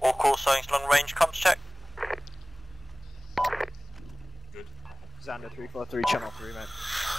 All call signs long range comms check. Good. Xander 343, channel 3, mate.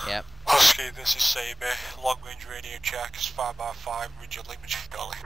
Yep. Husky, this is Saber. Long range radio check is 5 by 5 Ridge Lima Charlie.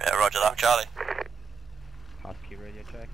Yeah, roger that, Charlie. Husky radio check.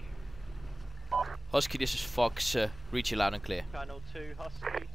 Husky, this is Fox. Uh, reach you loud and clear. Channel 2, Husky.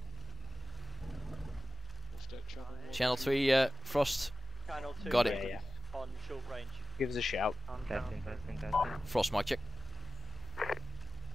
Channel 3, uh, Frost. Channel 2, Got it. Yeah, yeah. On short range. Give us a shout. Testing, testing, testing. Frost mic check.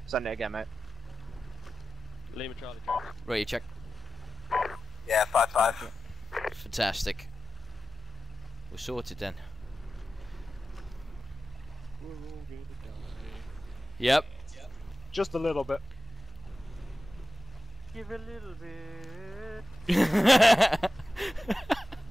Send it again, mate. Lima Charlie check. Radio check. Yeah, 5-5. Fantastic. We're sorted then. We're all gonna die. Yep. Just a little bit. Give a little bit.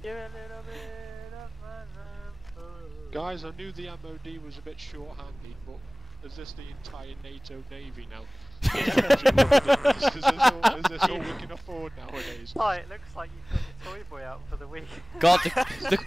Give a little bit of my. Guys, I knew the MOD was a bit short-handed, but is this the entire NATO navy now? is, this all, is this all we can afford nowadays? Oh, it looks like you've got your toy boy out for the week. God, the, the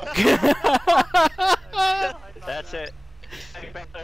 That's it.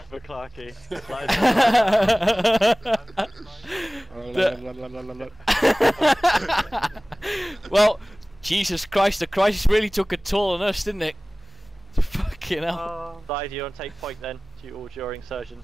For Clarky. well, Jesus Christ, the crisis really took a toll on us, didn't it? Fucking hell. Oh, Live, you want to take point then? To or during surgeon?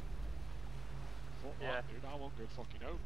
Yeah. dude. I won't go fucking home.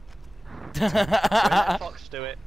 Fox do it.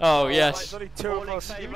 oh, oh yes. only two of us. Point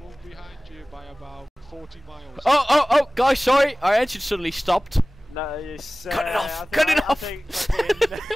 will behind you by about 40 miles. Oh, oh, oh, guys, sorry. Our engine suddenly stopped. No, it's, uh, Cut it off, I think, cut it I, off.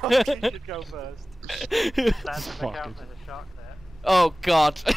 I think fucking should go first. That's the Fuck count it. for the shark there. oh, God.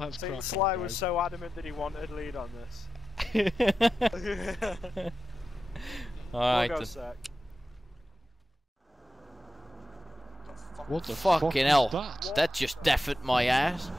Let's I think Sly on, was so adamant that he wanted lead on this. Alright, we'll go then. sec. What the fucking was hell. that? That just deafened my ass.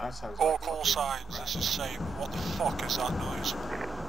All call signs, this is Saber. What the fuck is that noise?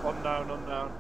Unknown, unknown.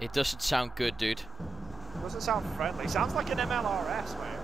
It doesn't sound good, dude. It doesn't sound friendly. Sounds like an MLRS, man.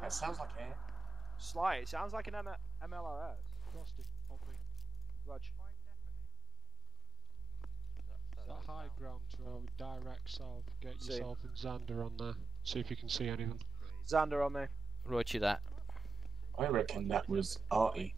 That sounds like air. Sly, it sounds like an M- MLRS. Frosty, on me. Rog. That high ground to direct south. Get See. yourself and Xander on there. See if you can see anything. Xander on me. Roger that. I reckon that was arty.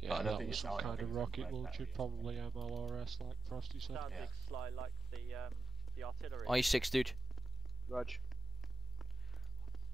Yeah, I don't think it's some kind of rocket launcher, probably MLRS like Frosty said. Sounds Yeah. big Sly like the um the artillery. I6, dude. Rog.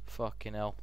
Fucking hell.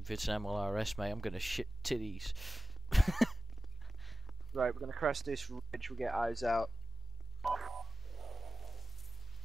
If it's an MLRS, mate, I'm gonna shit titties. Right, we're gonna crest this ridge. We'll get eyes out.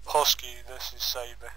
Husky, this is Saber.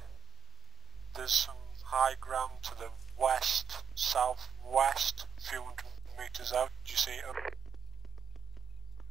There's some high ground to the west, southwest, a few hundred meters out. Do you see it?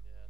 Yeah,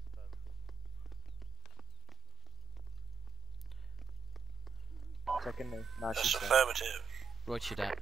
it's. Second me. Nice. That's and straight. affirmative. Roger that.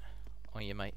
On you, mate.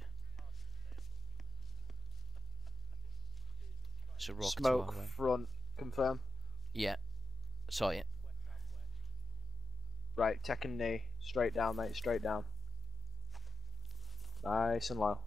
It's a rock to Smoke our way. front. Confirm. Yeah. Saw it. Right, tech and knee. Straight down, mate. Straight down. Nice and low.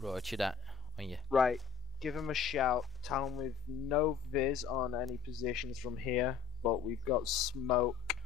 Roger that. On you. Right, give him a shout. Tell him we've no viz on any positions from here, but we've got smoke.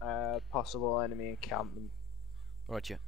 Uh, possible enemy encampment. Roger.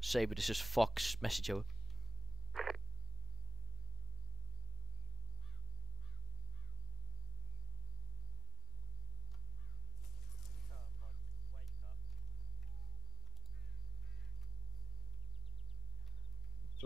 Saber, this is Fox. Message over.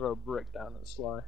Throw a brick down at Sly.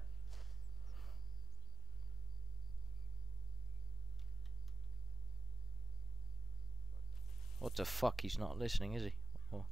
What the fuck? He's not listening, is he? Oh.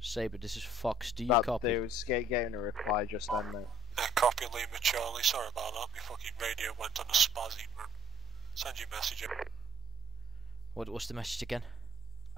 Saber, this is Fox. Do you That copy? there was get, getting a reply just then, mate. Uh, copy Lima Charlie, sorry about that. My fucking radio went on a spazzy run. Send your message. What, what's the message again?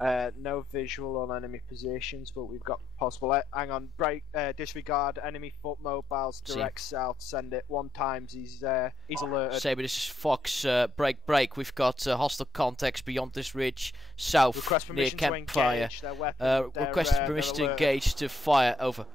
Uh, no visual on enemy positions, but we've got possible. Uh, hang on, break. Uh, disregard enemy foot mobiles. See. Direct south. Send it one times. He's uh, he's alerted. Saber, this is Fox. Uh, break, break. We've got uh, hostile contacts beyond this ridge, south Request near campfire. engage. Their weapon. Uh, request uh, they're permission to alerted. engage to fire. Over.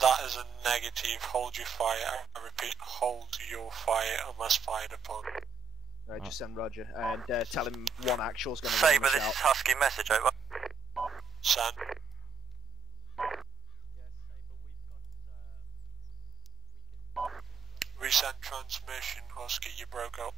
That is a negative. Hold your fire. I repeat, hold your fire unless fired upon. Right, just send Roger and uh, tell him one actual's going to give him Saber, this shout. is Husky message, over. Send. Resend transmission, Husky, you broke up.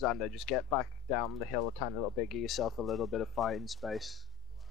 Xander, just get back down the hill a tiny little bit. Give yourself a little bit of fighting space.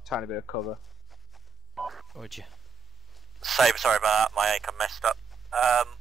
Tiny bit of cover. Roger. Saber, sorry about that, my acre messed up. Um,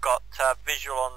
got uh, visual on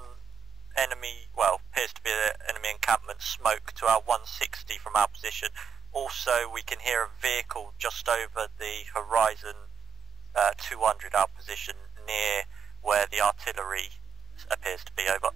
enemy, well, appears to be an enemy encampment smoke to our 160 from our position. Also, we can hear a vehicle just over the horizon, uh, 200 our position, near where the artillery appears to be over.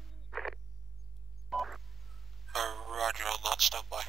Uh, roger on that, standby.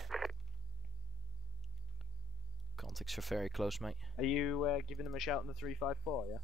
Contacts are very close, mate. Are you uh, giving them a shout on the 354, yeah?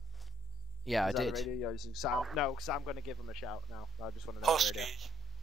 Yeah, Is I did. radio? Yeah, is it Sam? No, because I'm going to give him a shout now. I just want to know Husky,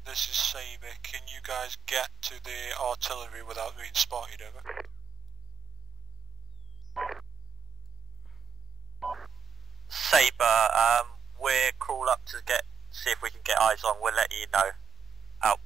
this is Saber. Can you guys get to the artillery without being spotted, over? Saber, um, we're crawl up to get see if we can get eyes on. We'll let you know. Out.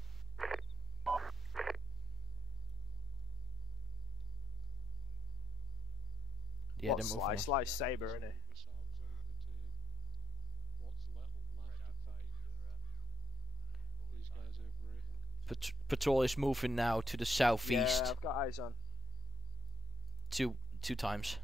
Yeah, what don't slice? now. Slice Saber, innit? These guys over here. Pat- patrol is moving now to the southeast. Yeah, I've got eyes on. Two two times.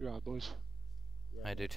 You right, boys? Yeah. I did.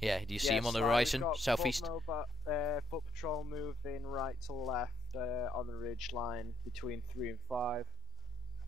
Yeah, do you see Yeah, him on the Sly, we've horizon, got southeast? Foot, mobi- uh, foot patrol moving right to left uh, on the ridge line between 3 and 5.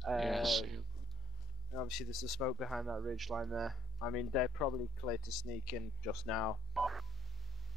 Uh, yeah, see 'em. and obviously there's the smoke behind that ridge line there. I mean, they're probably clear to sneak in just now.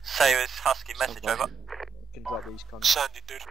Saber's Husky message, Standby. over. Can drop these cons. Send it, dude.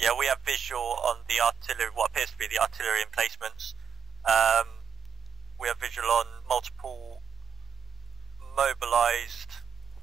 Yeah, we have visual on the artillery, what appears to be the artillery emplacements. Um, we have visual on multiple mobilised,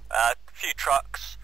uh, few trucks,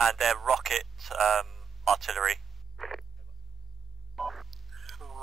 and their rocket um, artillery.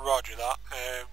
Roger that. Um,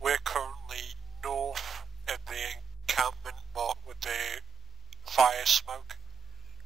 we're currently north of the encampment, but with the fire smoke.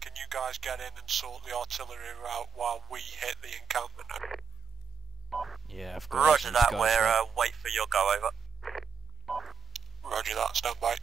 Can you guys get in and sort the artillery out while we hit the encampment? Yeah, of course. Roger that, guys we're uh, wait for your go over. Roger that, stand by.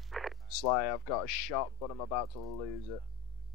Sly, I've got a shot, but I'm about to lose it.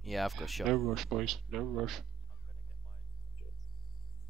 Yeah, I've got a shot. No rush, boys. No rush.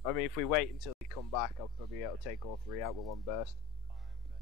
I mean, if we wait until they come back, I'll probably be able to take all three out with one burst.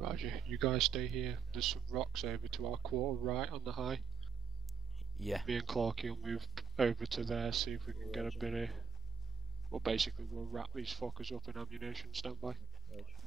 Roger. You guys stay here. There's some rocks over to our quarter right on the high. Yeah. Me and Clarky will move over to there, see if we can get a bit of. Well, basically, we'll wrap these fuckers up in ammunition. Stand by.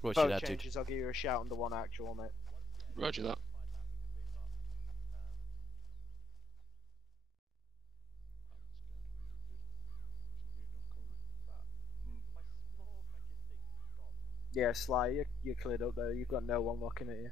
Roger Phone that, dude. changes, I'll give you a shout on the one actual, mate. Roger that. Yeah, Sly, you're, you're cleared up there. You've got no one looking at you.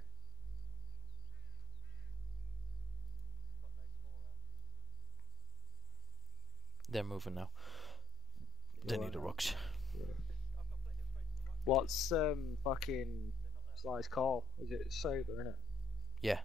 They're moving now. They need the rocks. What's um fucking Sly's call? Is it Saber, innit? Yeah.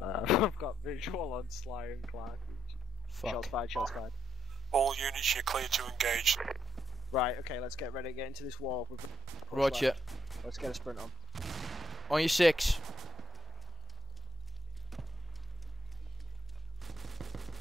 Uh, I've got visual on Sly and Clark. Shots fired, shots fired. All units, you're clear to engage. Right, okay, let's get ready to get into this wall. We've- Roger. Let's get a sprint on. On your six.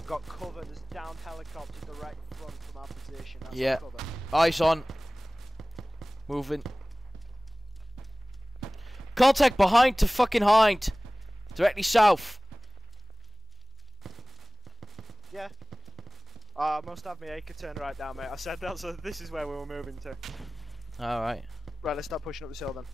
Got cover, there's a downed helicopter direct front from our position. That's Yeah. cover. Eyes on. Moving. Contact behind to fucking hind. Directly south. Yeah. Ah, I must have my acre turned right down, mate. I said that's a, this is where we were moving to. Alright. Right, let's start pushing up this hill then.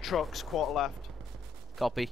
Trucks, quarter left. Copy.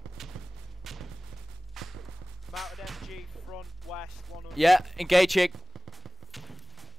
Mounted MG, front, west, 100. Yeah, engaging.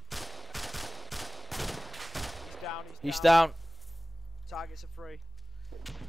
He's down, he's, He's down. Targets are free.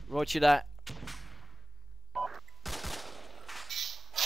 Roger that.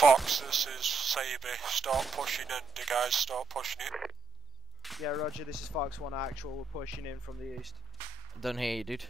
Fox, this is Saby. Start pushing in, the guys start pushing it. Yeah, Roger, this is Fox 1 actual. We're pushing in from the east. Don't hear you, dude.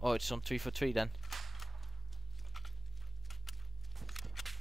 Oh, it's on 3 for 3 then.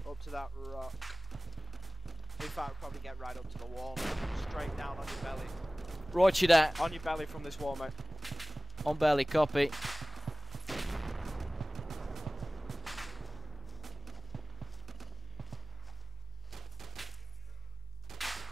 Up to that rock. In fact, we'll probably get right up to the wall, mate. Straight down on your belly. Roger that. On your belly from this wall, mate. On belly, copy.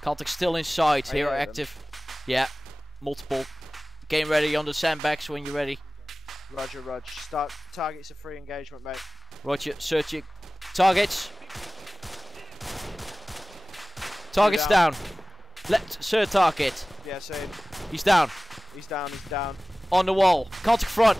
Celtic still inside, I here hear them. active. Yeah, multiple. Game ready on the sandbags when you're ready. Roger, Roger. Start targets are free engagement, mate. Roger, searching. Targets. Targets down. down. Let sir target. Yeah, same. He's down. He's down, he's down. On the wall. Celtic front.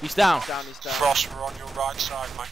He's down. He's down, he's down. Frost, we're on your right side, mate.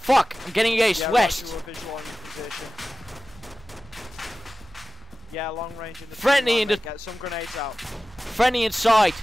Fuck! I'm getting engaged. Yeah, West. Roger, we're visual on your position. Yeah, long range in the Friendly tree in the- mate. Get some grenades out. Friendly inside.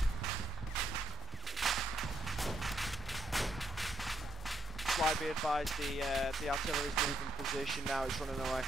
Fly be advised, the uh, the artillery's moving position now. It's running away.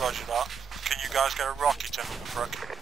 Roger that. Can you guys get a rocket in with a brick?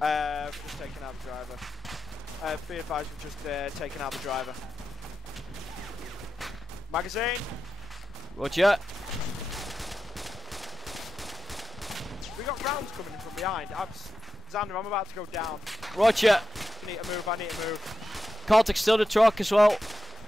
Uh, we've just taken out the driver. Uh, be advised, we've just uh, taken out the driver. Magazine. Roger. We got rounds coming in from behind. I'm, Xander, I'm about to go down. Roger. I need to move. I need to move. Celtic still the truck as well.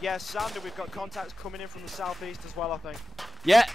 Yes, Xander, we've got contacts coming in from the southeast as well. I think. Yeah.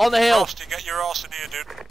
On the hill. Frosty, get your arse in here, dude.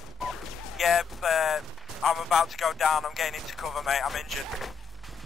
Yeah, uh, I'm about to go down. I'm getting into cover, mate. I'm injured.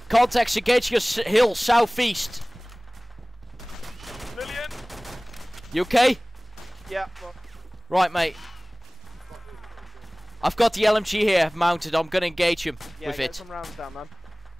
Contacts engaging your hill southeast. Lillian. You okay? Yeah. Well, Right, mate. I've got the LMG here mounted. I'm gonna engage him yeah. with get it. some rounds down, man.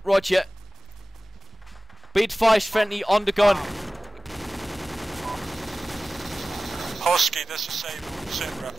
Roger. Be advised, friendly on the gun. Husky, this is Saby. Sit rep.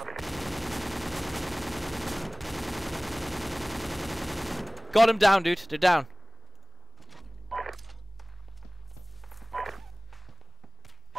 Got him down, dude. They're down.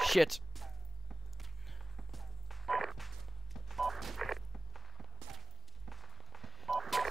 Shit.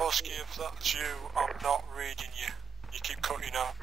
Husky, if that's you, I'm not reading you. You keep cutting out.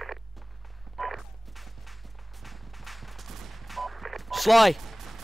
Sly.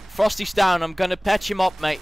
Frosty's down. I'm gonna patch him up, mate.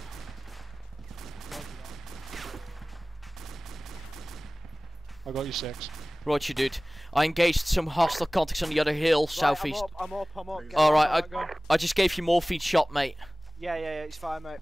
I got you six. Roger, dude. I engaged some hostile contacts on the other hill, Right, southeast. I'm up. I'm up. I'm up. Get All on right, that. I just gave you morphine shot, mate. Yeah, yeah, yeah. It's fine, mate.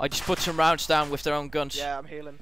I just put some rounds down with their own guns. Yeah, I'm healing.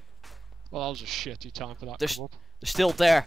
Well, that was a shitty time for that There's- to come up. They're still there.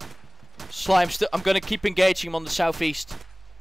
Sly, I'm, still. I'm gonna keep engaging them on the southeast.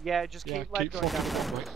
Yeah, just Yeah, keep, lead keep going down. up, mate.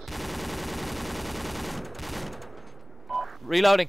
Reloading.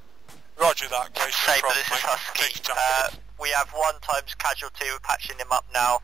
Roger that, case Saber, from, this is. Husky. Uh, we have one times casualty. We're patching him up now.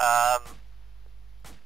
Um,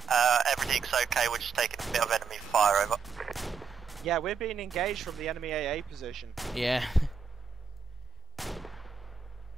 uh, everything's okay. We're just taking a bit of enemy fire over. Yeah, we're being engaged from the enemy AA position. Yeah.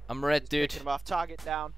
I'm red, Just dude. picking 'em off. Target down.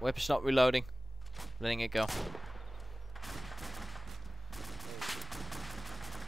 Weapon's not reloading. Letting it go.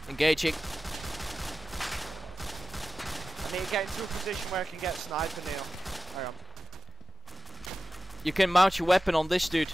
Engaging. I need to get into a position where I can get sniper, Neil. Hang on. You can mount your weapon on this dude.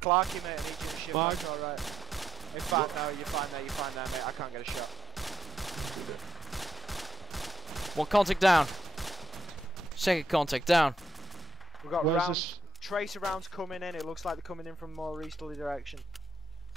Clarky, mate, I need you to shoot. Mark. That's alright. In fact, no, you're fine there, you're fine there, mate. I can't get a shot. One contact down. Second contact down. We've got Where's rounds, this? tracer rounds coming in. It looks like they're coming in from more easterly direction.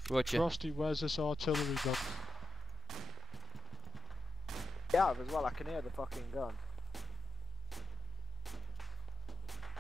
Roger. Frosty, where's this artillery gun? Yeah, as well. I can hear the fucking gun.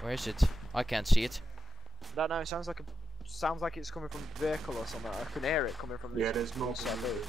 Where is it? I can't see it. I Don't know. It sounds like a sounds like it's coming from vehicle or something. I can hear it coming from the Yeah, there's more.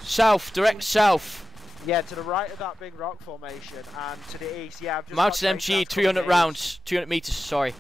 South, direct south. Yeah, to the right of that big rock formation and to the east. Yeah, I've just. Mounted MG, 300 rounds, 200 meters. Sorry.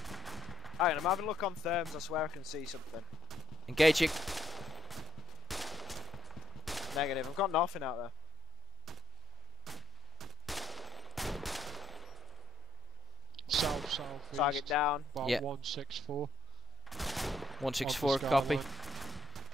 Hang on, I'm having a look on therms. I swear I can see something. Engaging. Negative. I've got nothing out there. South, south. Target down. About yep. one six four. 164, copy. Line.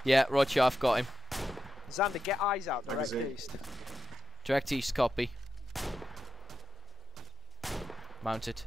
Yeah, roger, I've got him. Xander, get eyes out, direct east. Direct east, copy. Mounted.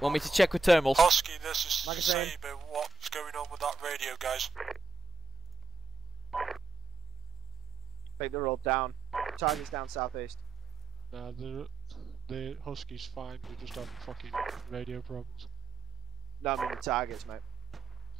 Want me to check with thermals? Husky, this is Magazine. Saber. What's going on with that radio, guys? I think they're all down. Target's down southeast. Uh, the the Husky's fine. They just have fucking radio problems. No, I mean the targets, mate.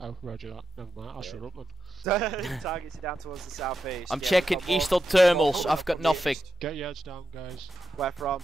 Oh, roger that. Never mind. I'll shut up then. targets are down towards the southeast. I'm yeah, checking east on more thermals. I've got nothing. east. Get your heads down, guys. Where from?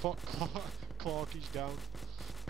Fuck Clark. Clark, he's down.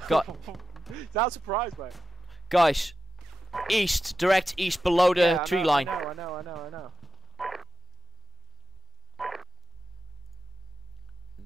Got Not surprised, mate. guys. East, direct east below the Yeah, tree know, line. I know, I know, I know, I know.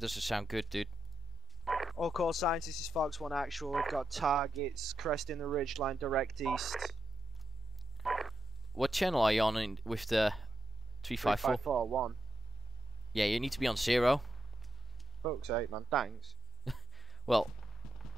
Doesn't sound good, dude. All call signs, this is Fox 1 actual. We've got targets cresting the ridge line direct east. What channel are you on in, with the 354? 354 1. Yeah, you need to be on zero. Fuck's sake, man. Thanks. Well,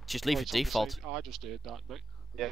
just leave Oh, it it's on the default. I just did that, mate. Yeah.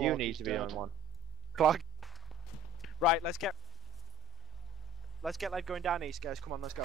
you need to be dead. on one. Clark. Right, let's get. Let's get like going down east, guys. Come on, let's go.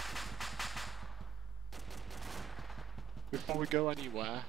Before we go anywhere,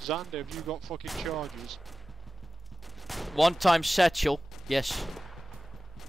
Xander, have you got fucking charges? One time satchel. Yes.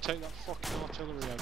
Take that fucking artillery out.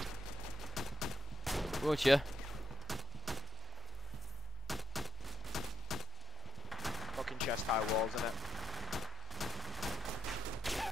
Roger. Fucking chest high walls, isn't it?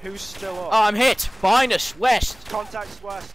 Who's still up? Oh, I'm hit. Behind us, west. Contacts west.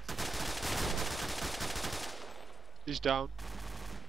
He's down.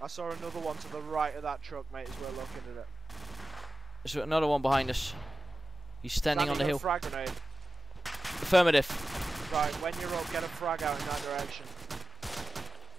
I saw another one to the right of that truck, mate, as we're looking at it. There's another one behind us. He's standing on the hill. a Frag grenade. Affirmative. Right, when you're up, get a frag out in that direction.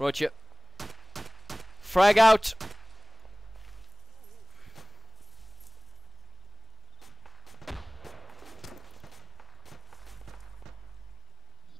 Roger. Frag out.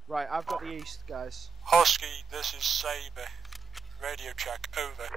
Right, I've got the east, guys. Husky, this is Saber. Radio check, over.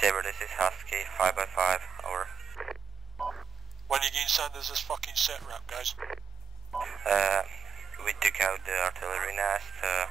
Saber, this is Husky, 5 by 5 over. When you can send us this fucking sit rep, guys. Uh, we took out the artillery nest. Uh,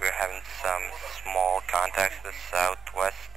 we're having some small contacts to the southwest.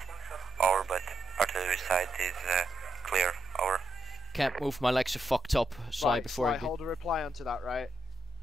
Over, but artillery site is uh, clear. Over. Can't move. My legs are fucked up. Sorry right, before I Sly, get... hold a reply onto that, right?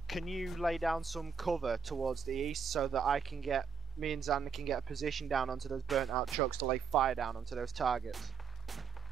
Can you lay down some cover towards the east so that I can get, me and Xander can get a position down onto those burnt out trucks to lay fire down onto those targets?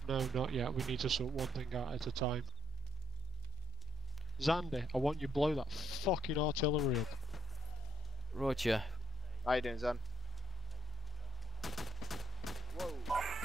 No, not yet. We need to sort one thing out at a time. Xander, I want you to blow that fucking artillery up. Roger. How you doing, Xan? Whoa.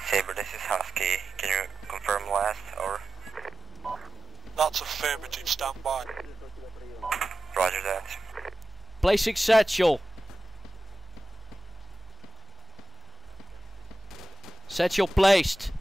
Saber, this is Husky. Can you confirm last? Over. That's affirmative, stand by. Roger that. Placing satchel. Satchel placed.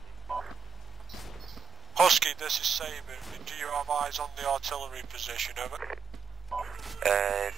Husky, this is Saber. Do you have eyes on the artillery position, over? Uh,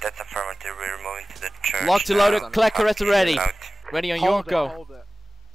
that's affirmative. We're moving to the church. Locked and loaded. Clacker at the ready. out. Ready on your it, go. hold it.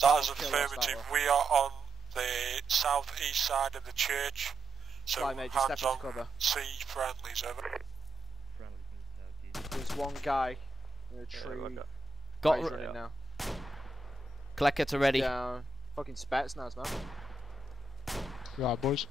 That is Kill us, affirmative. We are on the southeast side of the church. So Sly, mate, just hands on cover. sea friendlies, over. There's one guy in a tree. Got Guy's r- now. Clacker at the ready. Down. Fucking spats now, man. Right, boys.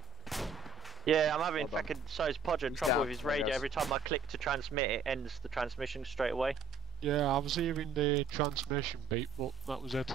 Yeah, I'm having Hold on. fucking size Podger He's trouble down, with his radio. Every time I click to transmit, it ends the transmission straight away. Yeah, I was hearing the transmission beep, but that was it.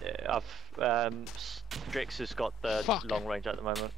Yeah, I've um, Drix has got the Fuck. long range at the moment.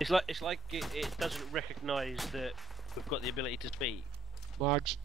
It's like it's like it, it doesn't recognise that we've got the ability to speak. Mags,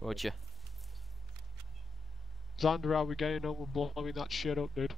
Roger. Xander, how we getting on with blowing that shit up, dude?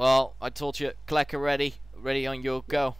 Well, I told you, Clacker ready, ready on your go.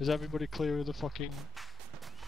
Is everybody clear of the fucking...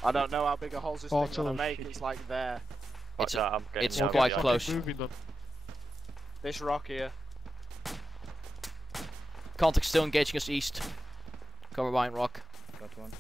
I don't know how big a hole's this thing gonna make. It's like there. It's Fuck that, I'm getting it's quite close. This rock here. Contact still engaging us east. Cover Vine Rock. Got one.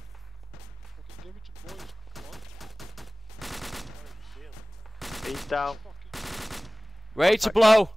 Fucking give it to boys. Come. He's down. Ready to blow.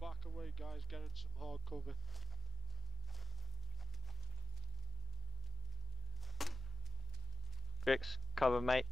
back, back away, guys. Get in some hard cover. Grix, cover mate.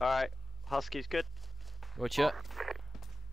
Alright, Husky's good. Roger. Is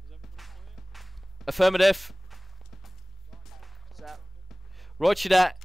everybody clear? Affirmative. Roger that.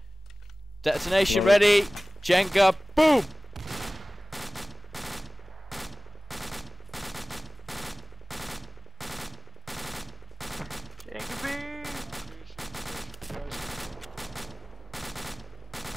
Detonation ready. Jenga. Boom.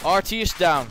RT is down.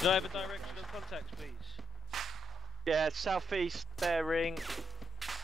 Do I have a direction of contact, please? Yeah, southeast bearing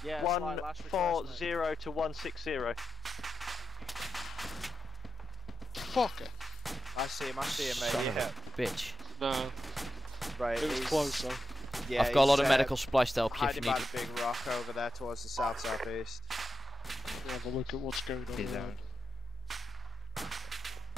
Yeah. one slight lash four request, mate. zero to one six zero. Fuck it. I see him. I see him, Son mate. of Yeah. a bitch. No, Right. it was he's- close though. Yeah, I've got a lot of uh, medical supplies to help you if you Hiding by need the big rock over there towards the south southeast. We'll have a look at what's going on. He's around. down.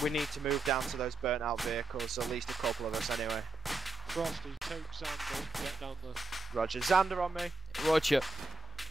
We need to move down to those burnt out vehicles, at least a couple of us anyway. Frosty, take Xander, get down the... Roger. Xander on me. Roger.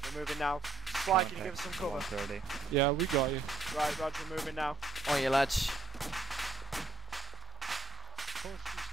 We're moving now. Sly, can you give us some cover? 130. Yeah, we got you. Right, Roger, we're moving now. On you lads. Push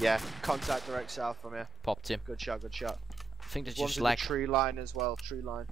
Yeah, contact direct south from here. Popped him. Good shot, good shot. I think there's One's just in lag. the tree line as well, tree line.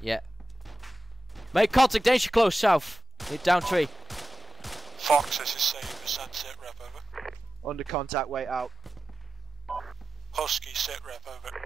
Yeah. Make contact. Danger close south. Hit down tree. Fox, this is Saber, send sit rep over. Under contact, wait out. Husky, sit rep over.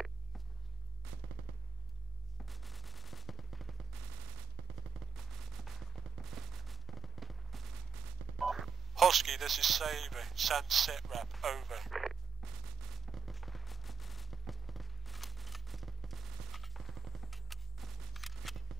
Husky, this is Saber, send sit rep over.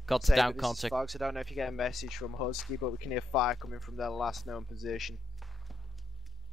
Got Saber, down this is contact. Fox. I don't know if you get a message from Husky, but we can hear fire coming from their last known position.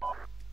Yeah,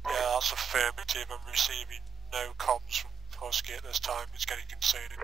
that's affirmative. I'm receiving no comms from Husky at this time. It's getting concerning.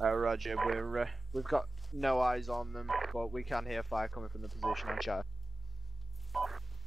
Uh, Roger, we're uh, we've got no eyes on them, but we can hear fire coming from the position on chat.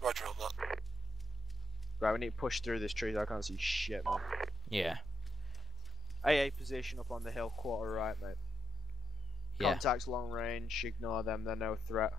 Roger on that. Right, we need to push through this tree. So I can't see shit, man. Yeah. AA position up on the hill, quarter right, mate. Yeah. Contacts long range. Ignore them. They're no threat.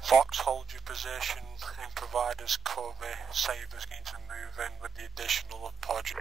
Fox, hold your position and provide us cover. Saber's going to move in with the additional of Podge.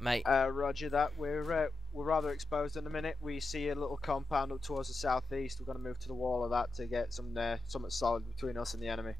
Mate. Uh, Roger that. We're uh, we're rather exposed in a minute. We see a little compound up towards the southeast. We're going to move to the wall of that to get some uh, something solid between us and the enemy.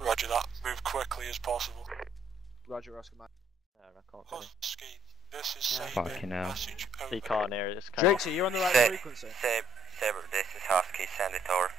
Roger that. Move quickly as possible. Roger, Oscar. Man. No, I can't. Husky, this is Saber. Fucking hell. Message over. He can't hear it. It's Drakes, are you on the right Say- frequency? Sab- Saber, this is Husky, send it over.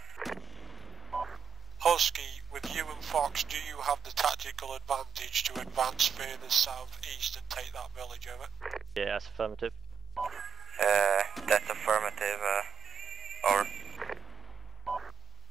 Husky, with you and Fox, do you have the tactical advantage to advance further southeast and take that village over? Yeah, that's affirmative. Uh, that's affirmative, uh, over.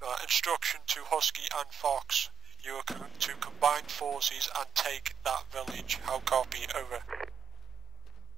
Uh, instruction to Husky and Fox. You are co- to combine forces and take that village. How copy? Over.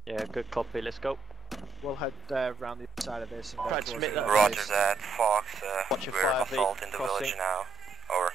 Yeah, good copy. Let's go. We'll head uh, around the other side of this and Right, submit that. Roger northeast. that, Fox, uh, Watch your we're fire, assaulting the crossing. village now. Over.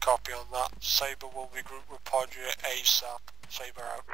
Copy on that. Saber will regroup with Podger ASAP. Saber out.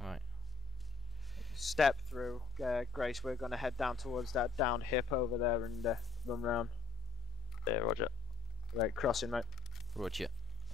Right. Step through, uh, Grace. We're going to head down towards that down hip over there and uh, run round. Yeah, Roger. Right, crossing, mate. Roger.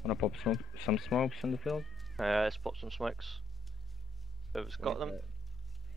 Wanna pop some some smokes in the field? Uh, let's pop some smokes. Whoever's got them.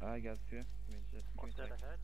I got you. Give a sec- give me a What's sec. dead ahead?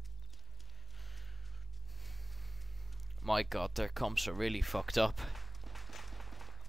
My god, their comps are really fucked up.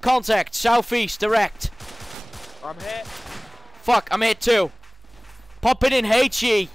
Contact, southeast, direct. I'm hit. Fuck, I'm hit too. Pop it in HE.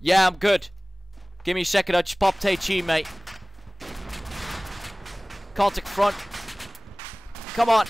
Yeah, I'm good. Give me a second, I just popped HE, mate. Celtic front. Come on.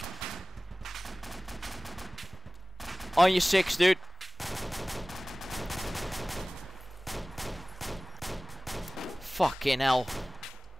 On your six, dude. Fucking hell.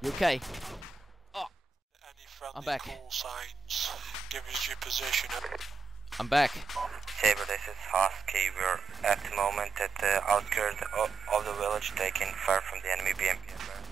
You okay? Any friendly I'm back. call signs, give us your position. I'm back. Saber, this is Husky. We're at the moment at the outskirts of, of the village, taking fire from the enemy BMP.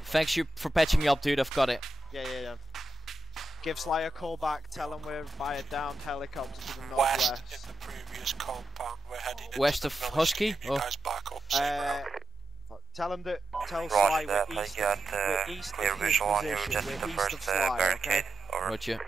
Thanks you for patching me up, dude. I've got it. Yeah, yeah, yeah. Give Sly a call back. Tell him we're by a downed helicopter to the West northwest. in the previous compound, we're heading West the of village Husky? to you Oh. guys back up. Saber Uh, out. fuck, tell him that. Tell Sly Roger that, we're I east got uh, we're east clear of his visual on you, position. just we're the east first of uh, barricade. Okay? Over. Roger.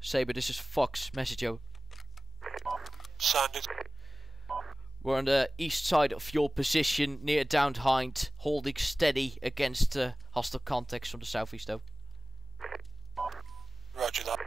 Saber, this is Fox. Message out. Sanded. We're on the east side of your position, near downed hind, holding steady against uh, hostile contacts from the southeast, though. Roger that.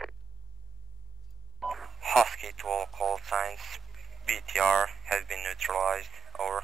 Husky to all call signs. BTR has been neutralized. Over.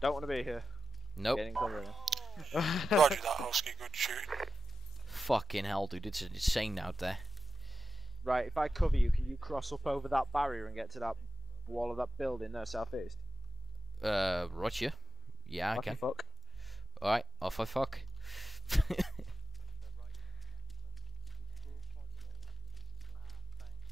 Don't want to be here. Nope. Getting cover. Roger that, Husky. Good shooting. Fucking hell, dude. It's insane out there. Right, if I cover you, can you cross up over that barrier and get to that wall of that building there, southeast? Uh, Roger. Yeah, I What can. fuck? Alright, off I fuck.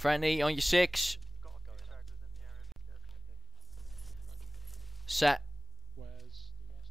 Friendly on your six. Set. Where's the rest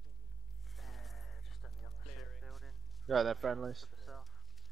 of? Yeah, they're friendlies.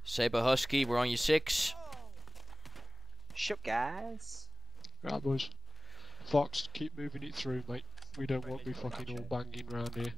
Saber Husky, we're on your six. Shut, guys. Right, boys. Fox, keep moving it through, mate. We don't want to be fucking all banging round here.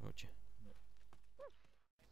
Roger.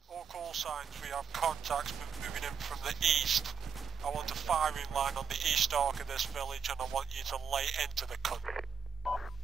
All call signs, we have contacts moving in from the east. I want a firing line on the east arc of this village and I want you to lay into the cut.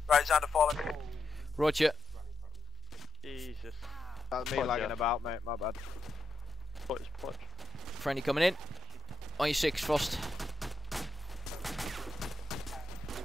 Right, Xander falling. Roger. Jesus. That's me Roger. lagging about, mate. My bad. Put, put. Friendly coming in. On your six, Frost.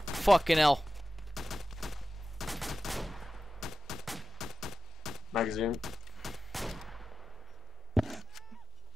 Fucking hell. Magazine.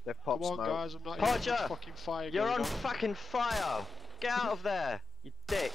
They've popped Come on, smoke. guys, I'm not Podger, even fucking fire You're going on fucking fire! Get out of there, you dick!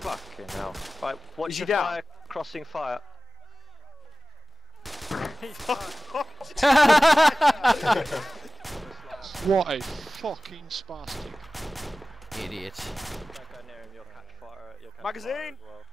Fucking hell. Right, what's Is your he down? fire crossing fire. What a fucking spastic. Idiot. Don't go near him, you'll catch fire. You'll catch Magazine! fire as well.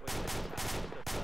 Well, you just have to, uh,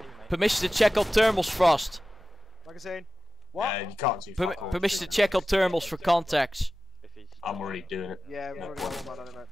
teammate. Permission to check on thermals, Frost. Magazine. What? Uh, you can't do Permi permission to check on thermals for contacts. I'm already doing it. Yeah, we've No already got one man on it.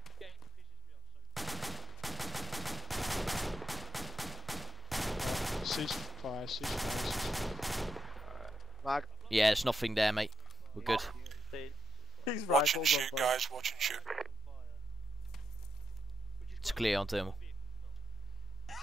Ceasefire, ceasefire, ceasefire. Mag. Yeah, there's nothing there, mate. We're good. See, He's Watch and shoot, guys. Watch and shoot. It's clear on thermal.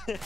it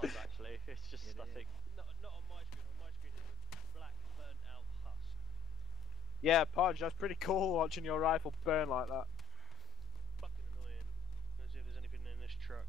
was actually. It's just, I think. Not, not on my screen. On my screen it's a black burnt out husk. Yeah, Podge, that's pretty cool watching your rifle burn like that. Fucking annoying. Let's see if there's anything in this truck.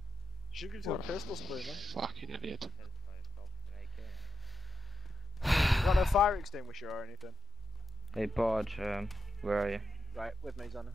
Should get to a pistol spree, man. Fucking idiot. Got no fire extinguisher or anything? Hey, Podge, um, where are you? Right, with me, Xander.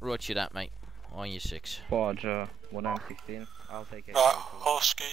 Roger that, mate. On your six. Podge, uh, 1M16. I'll take it. Right, Husky,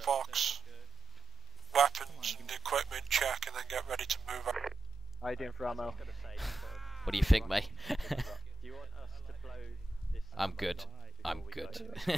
Fox, weapons and equipment check and then get ready to move out. How you doing for ammo? Gotta say, What do you think, mate? do you want us to blow this? I'm good. I'm good. go?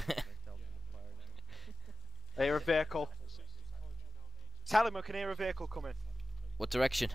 I hear a vehicle. Tell him I can hear a vehicle coming. what direction?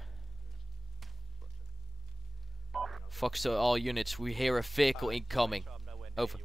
Fox to all units. We hear a vehicle incoming. I'm Over.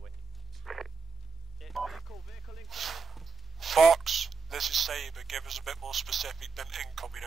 Fox, this is Saber. Give us a bit more specific than incoming.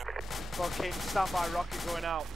Fucking stand by rocket going out.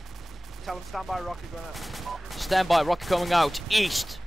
Tell them standby rocket going out. Standby rocket coming out. East.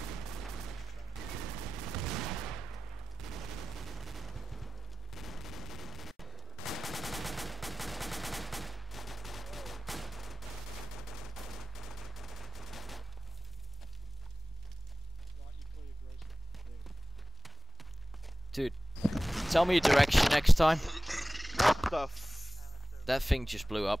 Tell me your direction next time. What the f... That thing just blew up.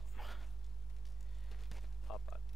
Target bad.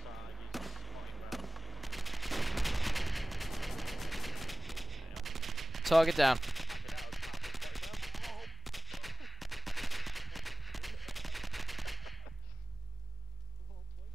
So I use the spotting ground. Target down. It wasn't me.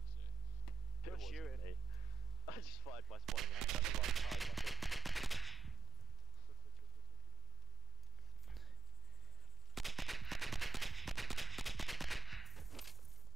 I just fired my spotting round at the right time. I think.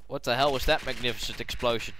What the hell was that magnificent explosion?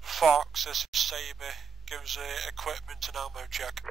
Fox, this is Saber. Give us a equipment and ammo check.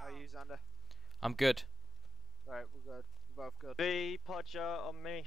How are you, Xander? I'm good. Right, we're good. We're both good. B Podger on me.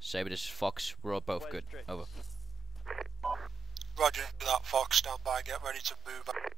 Saber, this is Fox. We're all both Where's good. Drix? Over. Roger that, Fox. Stand by. Get ready to move. out.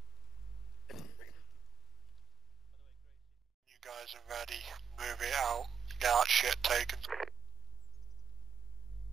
You guys are ready. Move it out. Get that shit taken.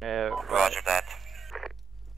Yeah, Roger that.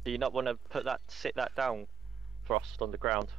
Do you not want to put that, sit that down, Frost, on the ground?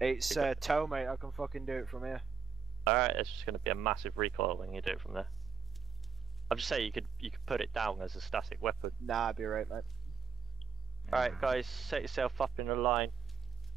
It's uh, toe, mate. I can fucking do it from here. Alright, it's just going to be a massive recoil when you do it from there. I'm just saying you could you could put it down as a static weapon. Nah, I'd be right, mate. Alright, guys, set yourself up in a line.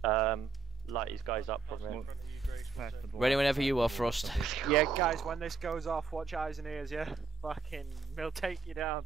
Um, light these guys up from there. Smash. Ready whenever you are, Frost. Yeah, guys, when this goes off, watch eyes and ears, yeah? Fucking, we'll take you down.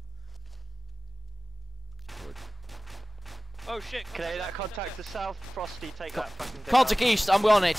Oh shit! Okay, that contact to south. Frosty, take that fucking thing Contact out. east. I'm on it.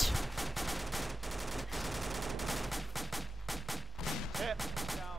Hit. Down.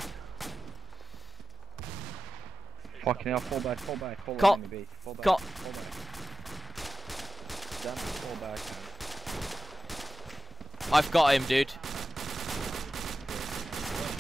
Fucking hell, fall back, fall back, fall back, enemy base, fall back, fall back. Damn, fall back, man. I've got him, dude. Oh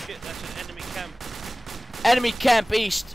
shit! That's an enemy camp. Enemy camp east.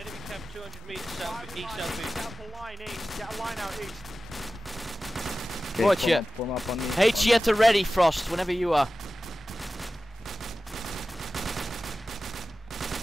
Enemy camp 200 meters south, east line, southeast. Get up a line east. Get a line out east. Okay, Watch form it. up, Form up on me. HE at the ready, Frost. Whenever you are.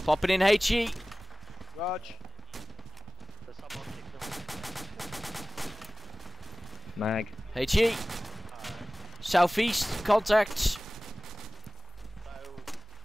Popping in HE. Rog. Does someone kick? Mag. HE. Southeast. Contacts. So,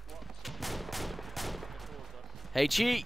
what sort of towards us? HE.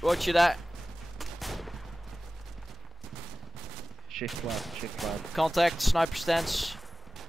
Roger that. Shift left, shift left. Contact. Sniper stance.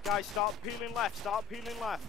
Guys, start peeling left. Start peeling left.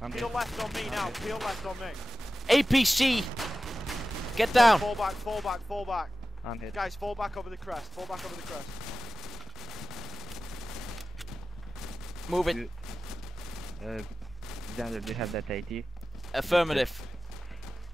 I'm Peel hit. left on me now. hit. Peel left on me. APC. Get down. Fall back, fall back, fall back. I'm hit. Guys, fall back over the crest. Fall back over the crest. Move it. You- Uh, Xander, do you have that AT? Affirmative.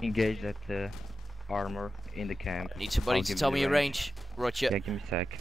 Engage that uh, armor in the camp. Need somebody I'll to tell me the your range. Roger. Yeah, give me a sec.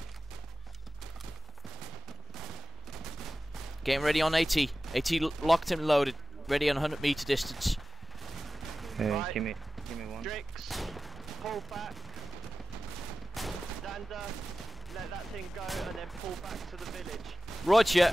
Getting ready on AT. AT locked and loaded. Ready on 100 meter distance. Hey, right. give me, give me one. Drix, pull back. Xander, let that thing go and then pull back to the village. Roger.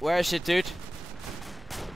Where is it, dude?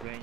Range.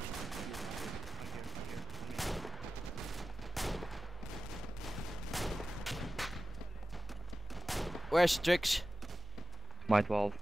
Where's Drix? My 12.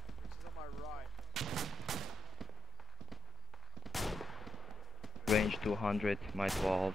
Range 200. Might valve.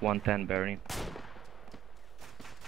110 bearing.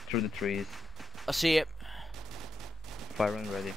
Through the trees. I see it. Fire and ready.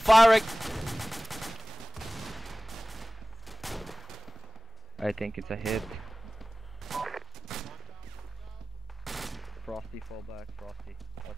Firing. I think it's a hit. Frosty, fall back, Frosty. Up.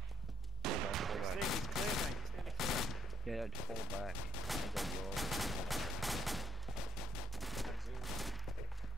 Fall back, fall back. He's clear, mate. He's nearly clear. Yeah, yeah, just fall back. And then you're-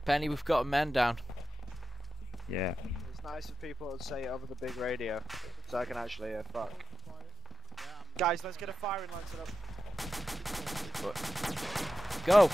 Penny, we've got a man down. Yeah. It's nice of people to say it over the big radio, so I can actually hear. Fuck. Guys, let's get a firing line set up. Go.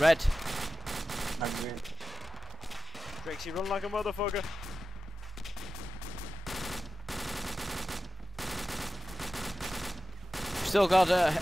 Red. I'm green. Trixie, run like a motherfucker. Still got a.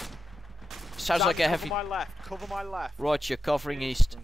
Sounds Dan, like a cover heavy. my left. Cover my left. Roger, covering east.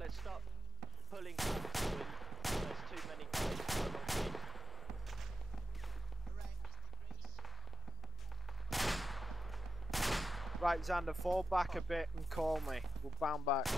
Let's start pulling there's too many guys on our feet. Right, Xander, fall back a bit and call me. We'll bound back.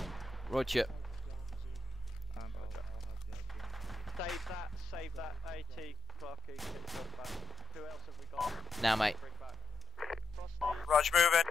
Roger. Um, I'll, I'll have the green. Save that, save that. AT, Clarky, get yourself back. Who else have we got? Now, mate. Bring back. Frosty. Roger, moving.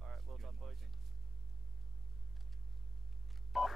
Alright, well done, boys.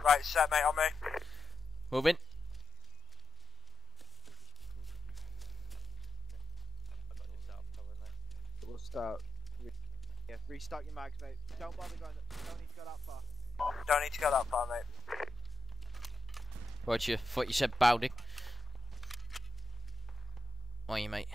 Right, set, mate, on me. Moving. I got yourself covered, mate. We'll start. Re- yeah, restock your mags, mate. Don't bother going. Don't need to go that far. Don't need to go that far, mate. Roger. Thought you said bounding. Why you, mate?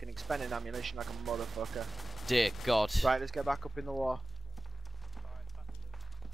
Fucking expending ammunition like a motherfucker. Dear God. Right, let's get back up in the war.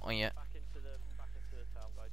Oh yeah. back into the back into the town, guys.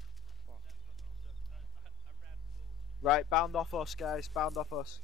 Right, bound off us, guys. Bound off us.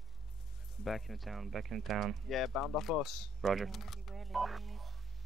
Back in the town, back in the town. Yeah, bound off us. Roger.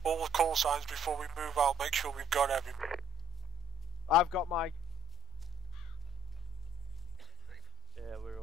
All the call signs before we move out, make sure we've got everyone. I've got my. Yeah, we're all here. Fox,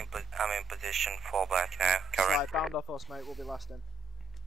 in po- I'm in position, fall back now. Right, bound off us, mate. We'll be last in.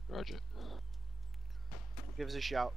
Roger. Give us a shout.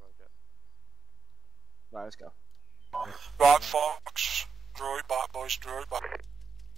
Roger. Right, let's go. Right, Fox. Draw it back, boys, draw it back.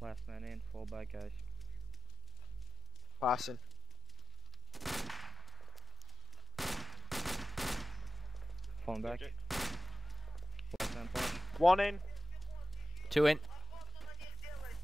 Last man in, fall back, guys. Passing. Falling back. Roger. Last push. One in. Two in.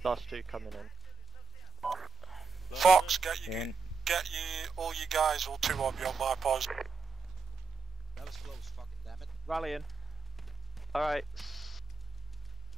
Last two coming in. Fox, get you, In. get you, all you guys, all two of you on my pause. Rallying. Alright,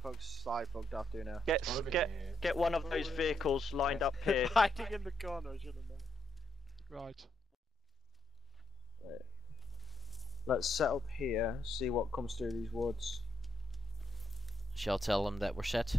Folks, slide bugged off, do now. get Over get here. get one of those vehicles lined up here. Hiding in the corner, I should have known. Right. Let's set up here, see what comes through these woods. Shall tell them that we're set.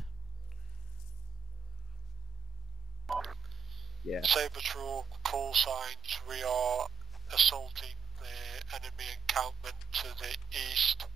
Yeah. Saber patrol, call signs, we are assaulting the enemy encampment to the east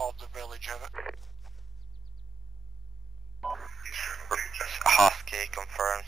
of the village of it. Husky confirms.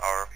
Or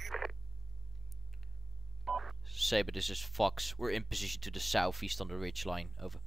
Saber, this is Fox. We're in position to the southeast on the ridge line. Over.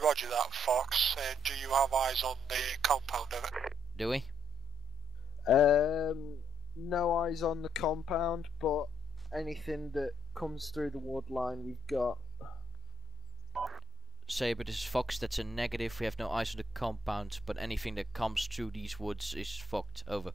Roger that, Fox. Uh, do you have eyes on the compound of it? Do we? Um, no eyes on the compound, but anything that comes through the wood line, we've got. Saber, this is Fox. That's a negative. We have no eyes on the compound, but anything that comes through these woods is fucked. Over.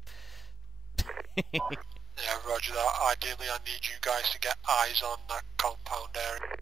Yeah, roger that. Ideally, I need you guys to get eyes on that compound area.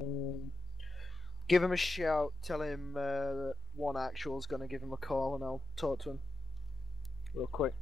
Um, give him a shout. Tell him uh, that one actual's gonna give him a call, and I'll talk to him real quick.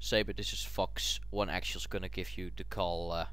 Saber, this is Fox. One actual's gonna give you the call uh,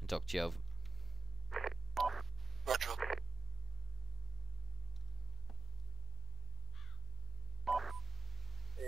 and talk to you over. Roger.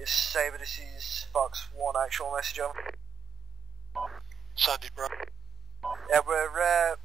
It's Saber, this is Fox 1 actual message over. Sandy, bro. Yeah, we're, uh,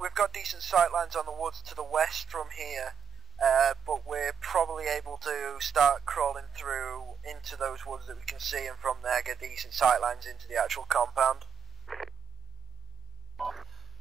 we've got decent sight lines on the woods to the west from here. Uh, but we're probably able to start crawling through into those woods that we can see and from there get decent sight lines into the actual compound.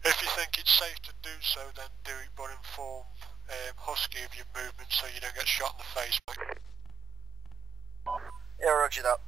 If you think it's safe to do so, then do it, but inform um, Husky of your movement so you don't get shot in the face. mate. Yeah, roger that.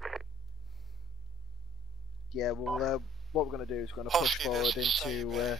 Yeah, well, uh, what we're going to do is we're going to push forward into uh, um,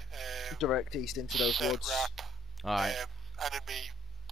direct east into those woods. wrap, Alright. um, enemy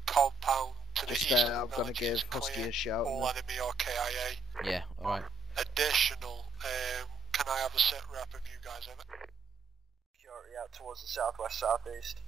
compound to the east uh, of I'm going to give Husky clear. a shout. All and enemy or KIA. Yeah, alright. Additional, um, can I have a sit rep of you guys over? Security out towards the southwest southeast.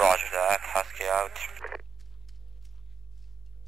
Roger that, Husky out.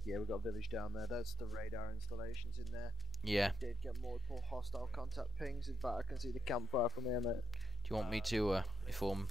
Yeah, we've got a village down there. That's the radar installations in there. Yeah. Did get multiple hostile contact pings. In fact, I can see the campfire from here, mate. Do you want me to uh, inform?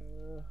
Uh,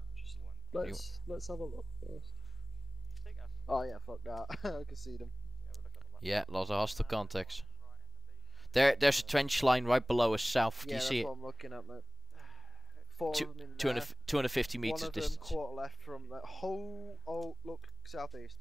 let's let's have a look first. Oh yeah, fuck that. I can see them. Yeah, lots of hostile contacts. There, there's a trench line right below us south. Do yeah, you that's see it? what I'm looking at, mate. Four Two, of them in 200, there. 250 meters One of them distance. quarter left from that whole. Oh, look, southeast.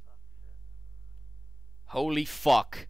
Holy fuck!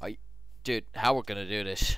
I, dude, how we're gonna do this?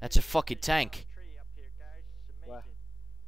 That's a fucking tank.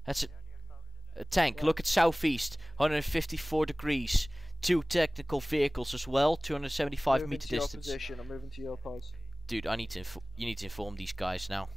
That's a, a tank. Look at southeast, 154 degrees. Two technical vehicles as well, 275 moving meter distance. position. I'm moving to your pose. Dude, I need to. Inf- you need to inform these guys now.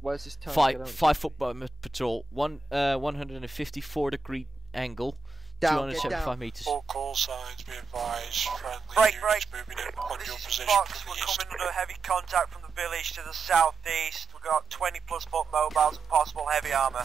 Where's this tank? Five five foot patrol. One uh 154 degree angle. Down, get 275 down. meters. All call signs be advised. Friendly Break, units moving in on This your is position Fox. We're east. coming under heavy contact from the village to the southeast. We've got 20 plus foot mobiles and possible heavy armour.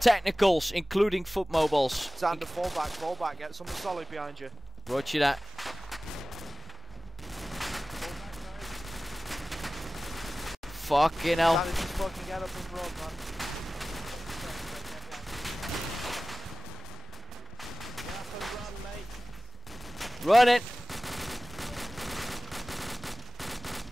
Technicals, including foot mobiles. Xander, fall back, fall back. Get someone solid behind you. Roger that. Fucking hell. Xander, just fucking get up and run, man. Run it.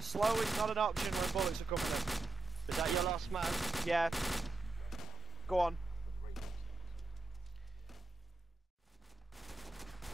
Slow is not an option when bullets are coming in. Is that your last man? Yeah. Go on.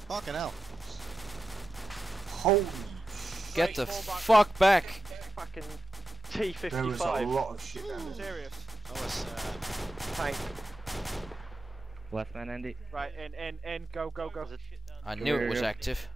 Fucking hell. Holy Get the fall back. fuck back. Fucking There was a T55. lot of shit down there. Serious. That was, uh, Tank. Last man, Andy. Right, in, in, in. Go, go, go. There's a, I knew it was active.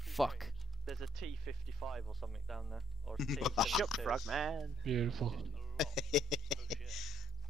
Fuck. there's a T55 or something down there. Or a Shut T72. frog, man. Beautiful.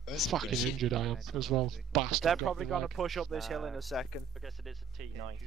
That's Fucking shit. injured I am as well. Bastard. They're probably gonna leg. push up this hill in a second. I guess it is a T90.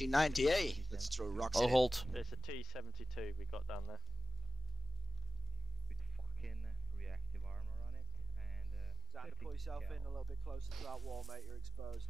T98. Let's throw rocks I'll at it. hold. It's a T72 we got down there. With fucking reactive armor on it. And, uh. Xander, 50 pull yourself in a little bit closer to that wall, mate. You're exposed.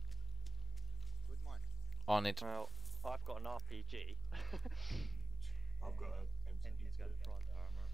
Wouldn't. On it. Well, I've got an RPG. I've got a And he's got front armor.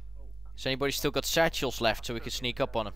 Has anybody still got satchels left so we can sneak up on them?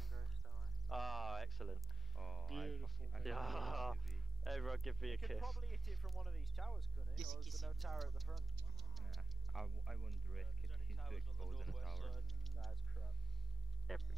Ah, excellent. Oh, Beautiful. fucking- I Yeah. fucking love you. Everyone give me a You could kiss. probably hit it from one of these towers, couldn't it? Kissy, Or is kissy. there no tower at the front? Nah, I, w- I wouldn't risk it. He's too exposed in a tower. That's crap.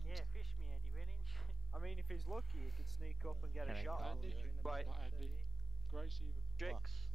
Yeah, fish me, Eddie Winnings. I mean, if he's lucky, he could sneak up and get Can a I shot. on Andy? him. Right. Not Grace even. Drix.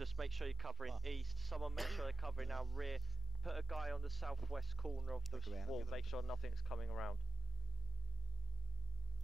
Just make sure you're covering What? east. Someone make sure they're covering our rear. Put a guy on the southwest corner of the Look wall. Make sure nothing's coming around.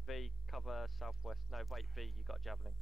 V, cover southwest. No, wait, V, you got javelin.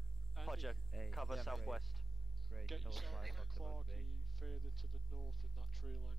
Podger, Hey, cover yeah, southwest. Great. get yourself and Clarky further to the north in that tree line.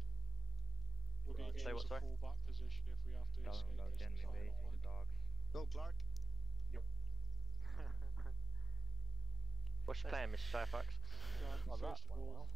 We're going to Say give what, us a sorry? full back position if we have to Tell escape him about this the enemy fight base, line. the dogs. Go, Clark. What's your plan, Mr. Fairfax? Right, Well, first of all, well.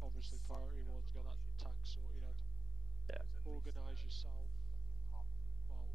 obviously priority one's got that tank sorted out. Yeah. Organise yourself, well,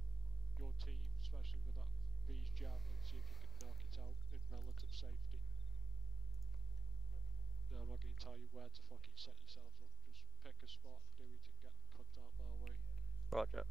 your team, especially with that V's javelin, see if you can knock it out in relative safety. No, I'm not going to tell you where to fucking set yourselves up. Just pick a spot, do it, and get cut out my way. Roger.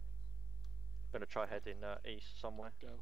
Gonna try heading uh, east somewhere. Go.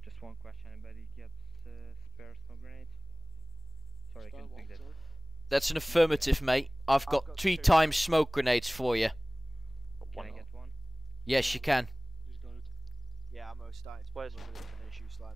Just one question. Anybody gets uh, spare smoke grenades? Sorry, I couldn't pick that. That's an affirmative, mate. I've got, got three two. times smoke grenades for you. Can I get one? Yes, you can. He's got starting to Where's- become a bit of an issue, Sly.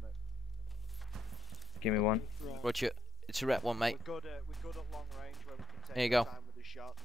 Give me one. Roger. It's a red one, mate. We're good at, we're good at long range where we can take There you go. time with the shot.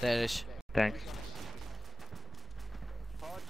There it is. Thanks. Podge.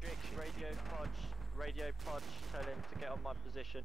Drix, radio Podge. Radio Podge, tell him to get on my position.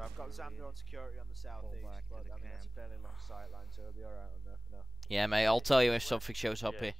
I've got Xander on security on the southeast, back to but the I mean that's a fairly long sight line, so he'll be alright on there for now. Yeah, mate. I'll tell you if something shows up Yeah. here.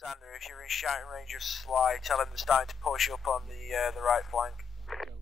Xander, if you're in shouting range of Sly, tell him they're starting to push up on the uh, the right flank.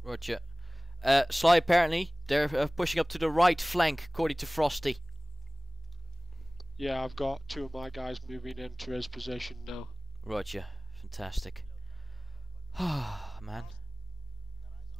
Roger. Uh, Sly, apparently, they're uh, pushing up to the right flank, according to Frosty. Yeah, I've got two of my guys moving into his position now. Roger. Fantastic. Ah, man.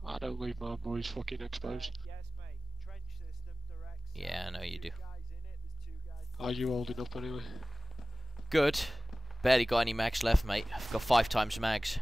I don't leave my boys fucking exposed. yes, mate. Trench system direct. Yeah, I know you do. Guys in it. There's two guys. Are you holding up anyway? Good. Barely got any mags left, mate. I've got five times mags.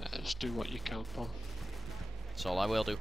Yeah, just do what you can, Paul. That's all I will do.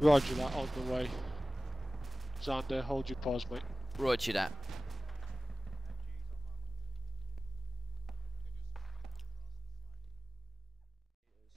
Roger that, on the way. Xander, hold your pause, mate. Roger that.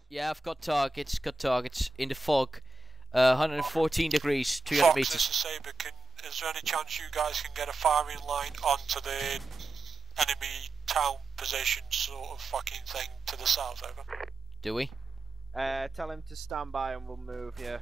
Yeah, I've got targets. Got targets in the fog. Uh, 114 degrees, 300 Fox, meters. this is Saber. Can, is there any chance you guys can get a firing line onto the enemy town position sort of fucking thing to the south, over? Do we? Uh, tell him to stand by and we'll move. Yeah.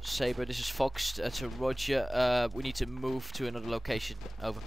Saber, this is Fox. That's a Roger. Uh, we need to move to another location. Over.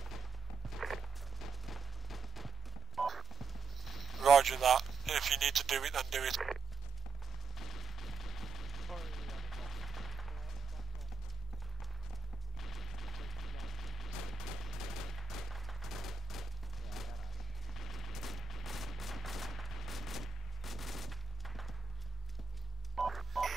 Roger that. If you need to do it, then do it.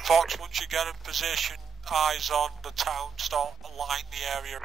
Fox, once you get in position, eyes on the town, start line the area.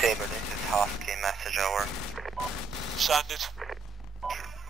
Saber, this is Husky, message over. Send it.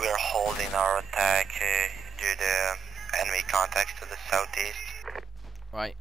We are holding our attack uh, due to enemy contacts to the southeast. Right.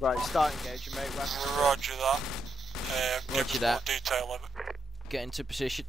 Right, start engaging, mate. West of the Roger that. Um, give Roger us more that. detail of it. Get into position.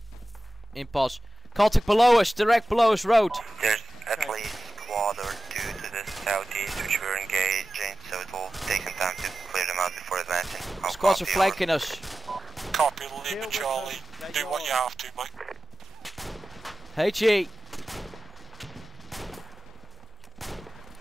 In pause. Contact below us. Direct below us. Road. There's at least squad or two to the southeast which we're engaging, so it will take some time to clear them out before advancing. I'll Squads are copy flanking us. Copy, Lima Deal with Charlie. Do what you have to, mate. HE.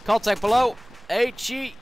Contact below. HE.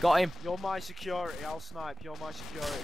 Got him. You're my security. I'll snipe. You're my security.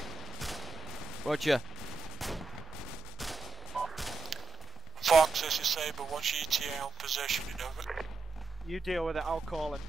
Roger. Fox, this is Saber. What's your ETA on position, you know? You deal with it. I'll call him.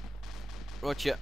Roger.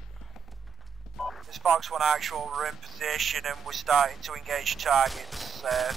This Fox 1 actual, we're in position and we're starting to engage targets. Uh,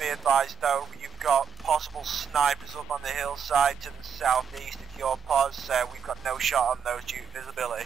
be advised though, you've got possible snipers up on the hillside to the southeast of your pos. Uh, we've got no shot on those due to visibility.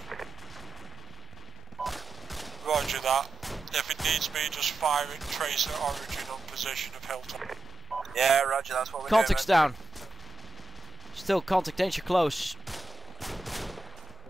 Roger that. If it needs me, just fire it, trace the origin on position of Hilltop. Yeah, roger, that's what we're Contact's doing. down. Still contact danger close.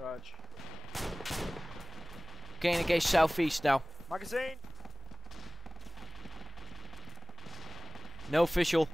Rog. Getting engaged southeast now. Magazine. No official.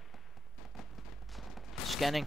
Scanning.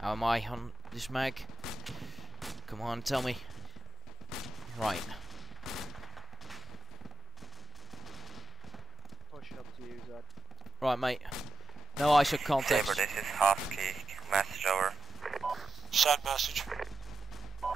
How am I on this mag? Come on, tell me. Right. Pushing up to you, Zed. Right, mate. No ISO contact. Saber, this is Husky, message over. Send message.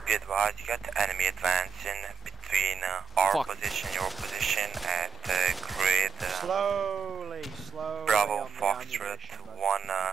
Be advised, you got the enemy advancing between uh, our Fuck. position, your position at uh, grid uh, Slowly, slowly. Bravo on the Foxtrot one uh,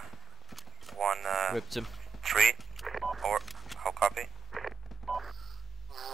one uh, Ripped him. three. Or how copy?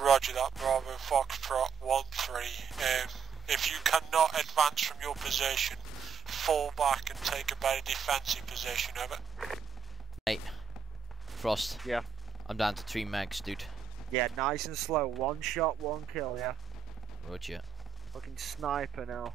Roger that, Bravo Foxtrot 1-3. Um, if you cannot advance from your position, fall back and take a better defensive position, over. Mate. Frost. Yeah. I'm down to three mags, dude. Yeah, nice and slow. One shot, one kill. Yeah. Roger. Fucking sniper now.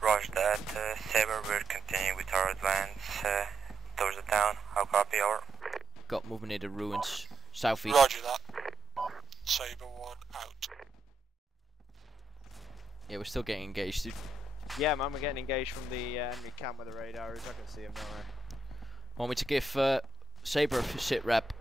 Roger that. Uh, Saber, we're continuing with our advance uh, towards the town. How copy, over? Got movement in the ruins. Southeast. Roger that. Saber 1 out. Yeah, we're still getting engaged, dude. Yeah, man, we're getting engaged from the uh, enemy camp with the radar. I can see him nowhere. Want me to give uh, Saber a sit rep?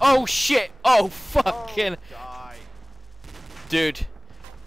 Oh shit! Oh fucking! Die. Dude,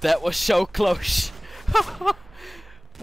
that was so close.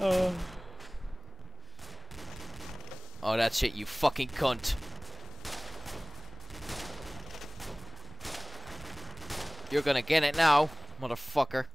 oh. oh, that's it, you fucking cunt. You're gonna get it now, motherfucker.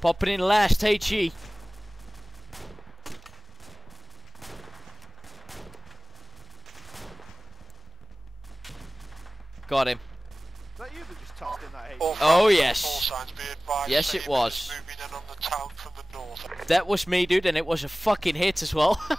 Popping in last, HE. Got him. That you that just in that hay? Oh, yes. all signs be advised, Yes, it was. Moving in on the town from the north. That was me, dude, and it was a fucking hit as well.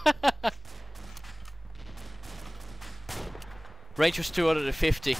Range was 250.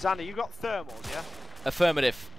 Xander, you got thermals, yeah? Affirmative.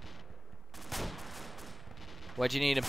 Where do you need him?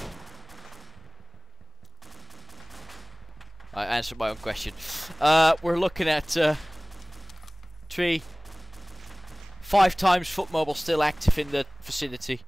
I answered my own question. Uh, we're looking at uh, three, five times foot mobile still active in the vicinity.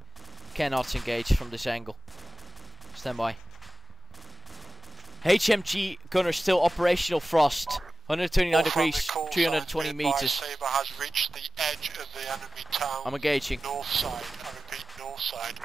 Cannot engage from this angle. Stand by. HMG gunner still operational. Frost. 129 All degrees, 320 meters. Saber has reached the edge of the enemy town. I'm engaging. North side. I repeat, north side.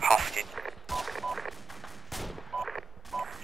Husky.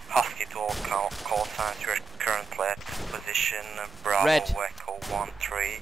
Husky to all call, call signs. We're currently at position Bravo Red. Echo 1-3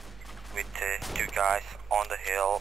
with uh, two guys on the hill.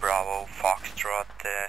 Bravo Foxtrot uh,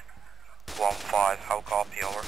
1-5. How copy, over?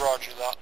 Roger that.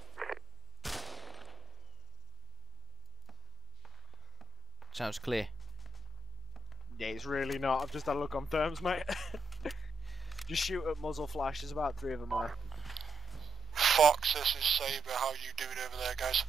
Sounds clear. Yeah, it's really not. I've just had a look on therms, mate. just shoot at muzzle flash. There's about three of them there. Fox, this is Saber. How you doing over there, guys?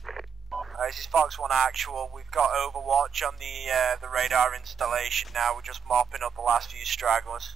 Uh, this is Fox One Actual. We've got Overwatch on the uh, the radar installation now. We're just mopping up the last few stragglers.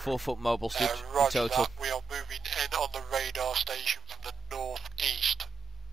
Four foot mobile suit Uh, in roger total. that. We are moving in on the radar station from the northeast.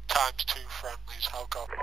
Times two friendlies. How copy?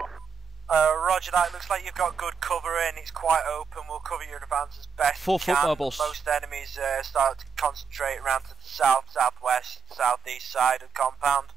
Uh, Roger that. Looks like you've got good cover in. It's quite open. We'll cover your advance as best Four we foot can. mobiles. Most enemies uh, start to concentrate around to the south, southwest, southeast side of the compound.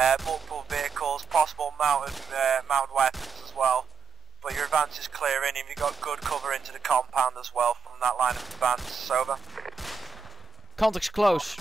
Uh, multiple vehicles, possible mounted uh, mounted weapons as well. But your advance is clearing. and you've got good cover into the compound as well from that line of advance. Over. Contact's close.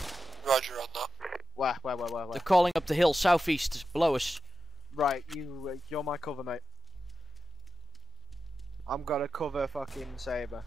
Roger on that. Where, where, where, where, where? They're calling up the hill southeast below us. Right, you, uh, you're my cover, mate. I'm gonna cover fucking Saber.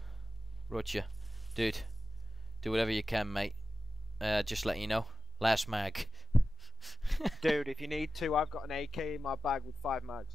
Roger. Dude, do whatever you can, mate. Uh, just letting you know. Last mag. Dude, if you need to, I've got an AK in my bag with five mags.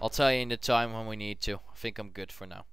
I'll tell you in the time when we need to. I think I'm good for now.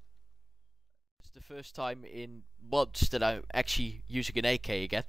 It's the first time in months that I'm actually using an AK again.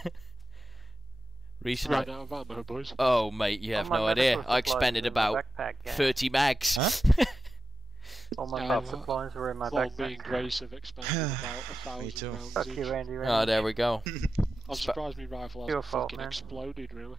Recent. Right out of ammo, boys. Oh, mate, you have my no medical idea. I supplies expended were in my about backpack, yeah. 30 mags. All my Yeah, top well, supplies were in my Long me backpack. and Grace have expended about a thousand too. rounds Fuck each. you, Randy. Randy. oh, there we go. I'm Sp- surprised my rifle Your hasn't fault, fucking man. exploded, really.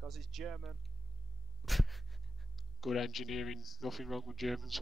Because he's German. Good engineering, nothing wrong with Germans.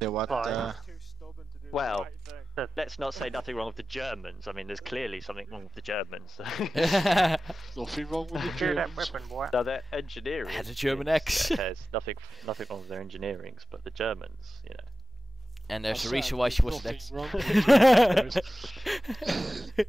Yeah, what? Uh, Too stubborn to do Well, right. Let- Let's not say nothing wrong with the Germans. I mean, there's clearly something wrong with the Germans. Nothing wrong with the Secure Germans. weapon, boy. no, their engineering. Had a German is- X. yeah, There's nothing, nothing wrong with their engineering, but the Germans, you know. and there's a reason why she wasn't next. nothing wrong with the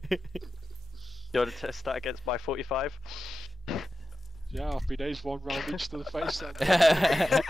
you want to test that against my 45? Yeah, happy days, one round each to the face then.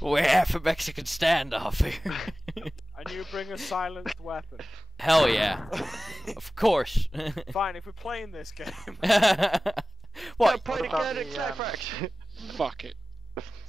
We're half a Mexican standoff here. And you bring a silenced weapon. Hell yeah. of course. Fine, if we're playing this game. what? Point about again, the, exact um, fraction. Fuck it.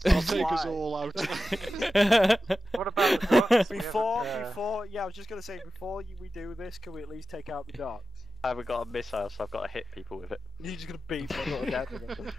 I'll take us all out. What about the docks? We Before, haven't, uh, before, yeah, I was just gonna say, before you, we do this, can we at least take out the docks? I haven't got a missile, so I've got to hit people with it. You're just gonna beat them to with it.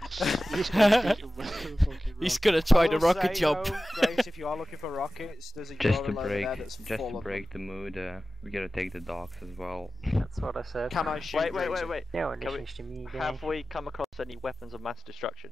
Just gonna beat 'em with the fucking He's gonna try the rocket say, jump. though, Grace, if you are looking for rockets, there's a Just to break, there that's just full to break the mood, uh, we gotta take the docks as well. That's what I said. Can I shoot Wait, wait, wait, wait. No one we- to me, guy. Have we come across any weapons of mass destruction?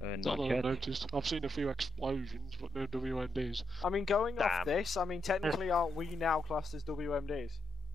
Uh, Not not that I've noticed. I've seen a few explosions, but no WMDs. I mean, going off this, I mean, technically, aren't we now classed as WMDs?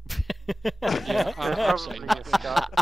Yeah, I- I'm saying Probably a start.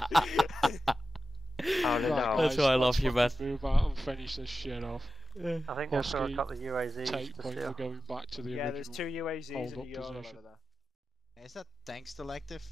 Oh, no, Right. That's why I love you, man. Move out and finish this shit off. I think that's where I Husky, got the UAZs Take to point steal. for going back to the Yeah, there's two UAZs hold and a Euro over position. there. Is that tank still active?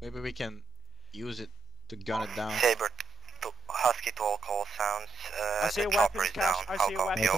Maybe we can use it to gun it down. Saber, to Husky to all call sounds. Uh, I see the a chopper is down. cache, I How see a copy? weapons-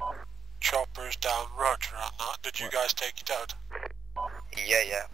Over. Chopper's down, roger on that. Did you guys take it out? Yeah, yeah.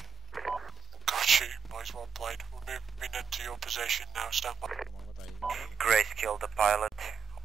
Got you, boys, well played. We're moving into your position now, stand by. Come on, what are you? Grace killed the pilot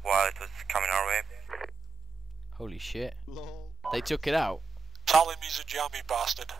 while it was coming our way. Holy shit. They took it out. Tell him he's a jammy bastard.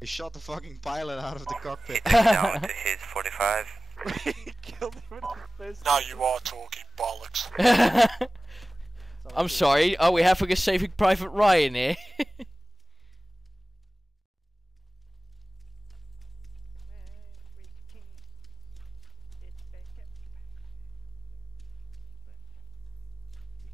He shot the fucking pilot out of the cockpit. Down to his 45. Killed him with the fist. Now you are talking bollocks. I'm sorry. Are we having a Saving Private Ryan here?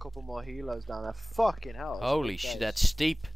Couple more helos down there. Fucking hell. Holy shit, days. that's steep.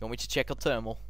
You want me to check on thermal?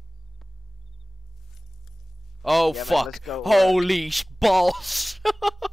Oh Yeah, fuck! let's go to work. Holy sh- balls!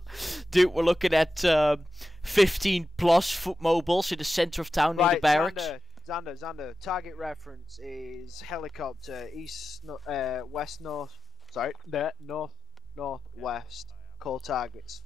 Dude, we're looking at um, 15 plus foot mobiles in the center of town near the Right, barracks. Xander, Xander, Xander. Target reference is helicopter east, no, uh, west, north. Sorry, there, north, north, west. Call targets.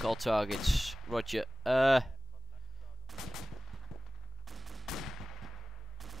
Call targets. Roger. Uh.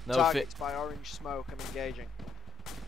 No targets by orange smoke. I'm engaging.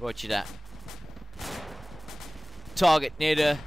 Roger that. Target near the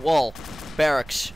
wall. Barracks.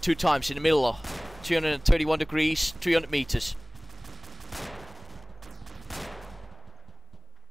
Two times in the middle of 231 degrees, 300 meters.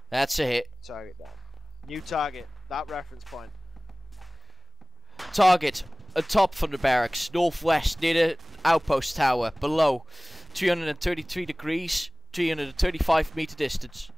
That's a hit. Target down. New target. That reference point. Target atop from the barracks, northwest near the outpost tower, below 333 degrees, 335 meter distance.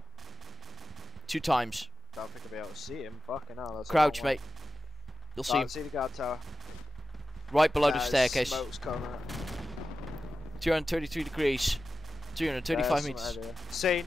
Two times. Don't think I'll be able to see him. Fucking hell. Crouch, mate. You'll see Can't him see the guard tower. right below the staircase. Smoke's coming. 233 degrees, 335 There's meters. some. Seen.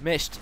Missed.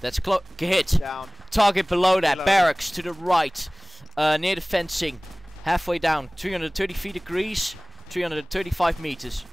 That's close. Hit. Down. Target below that. Below. Barracks to the right. Uh, near the fencing. Halfway down. 330 feet degrees. 335 meters.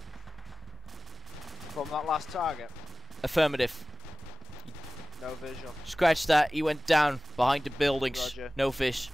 From that last target. Affirmative. No visual. Scratch that. He went down behind the buildings. Roger. No fish.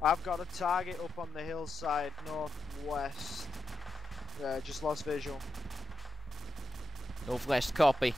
I've got a target up on the hillside northwest. Uh, just lost visual. Northwest. Copy.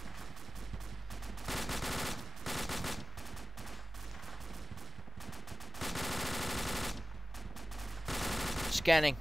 Scanning.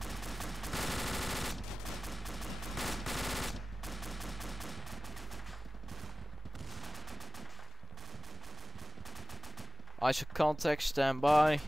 ISO contact, standby.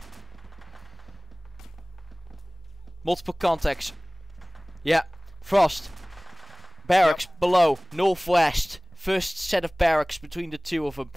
Multiple contacts. Yeah, Frost. Barracks below, northwest. First set of barracks between the two of them.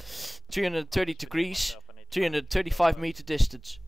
330 degrees, 335 meter distance.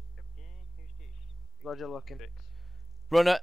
Roger looking. Runner,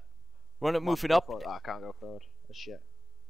runner moving up ah, I can't go forward. Shit.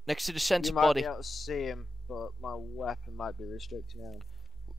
next to the sensor you might body. be able to see him, but my weapon might be restricting him.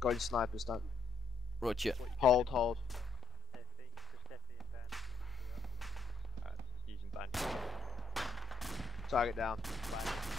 Going sniper stunt. Roger. Hold, hold. Target down.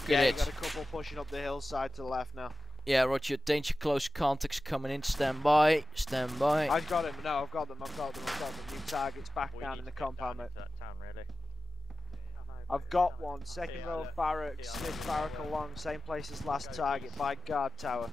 Good yeah, hit. you got a couple pushing up the hillside to the left now. Yeah, Roger. Danger close contacts coming in. Stand by. Stand by. I've got him. No, I've got them. I've got them. I've got them. New targets back We down in the to get down compound, mate. into that town, really. I've got one. Second row of barracks, Smith barrack along, same place as last target by guard tower.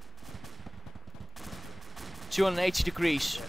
280 degrees.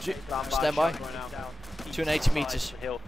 Ju- Stand by, Stand by. shot going 280 meters. Hill.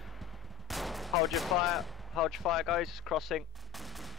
Hold your fire. Hold your fire, guys. Crossing.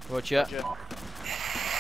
Roger.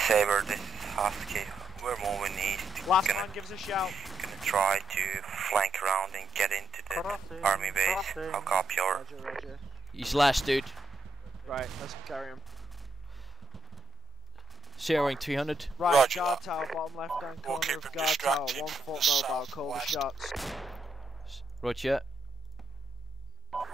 Saber, this is Husky. We're moving east. Last gonna, man gives a shout. gonna try to flank around and get into the Crossing, army base. crossing. I'll copy your. Roger, roger. He's last, dude. Right, let's carry him. Zeroing 300. Right, Roger guard tower, bottom left hand We'll of guard tower, one from foot the mobile, call the shots. Roger.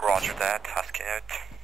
Roger that, Husky out.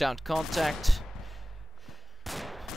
Down to contact.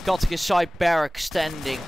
Contact inside barrack standing.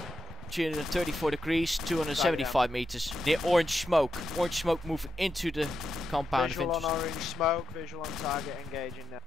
334 degrees, 275 meters. Near orange smoke. Orange smoke moving into the compound Visual on orange smoke, visual on target, engaging now.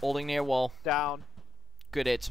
Holding near wall. Down. Good hit.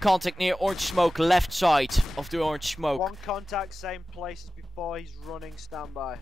Contact near orange smoke, left side of the orange smoke. One contact, same place as before, he's running standby.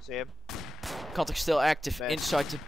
See him? Contact still active inside the,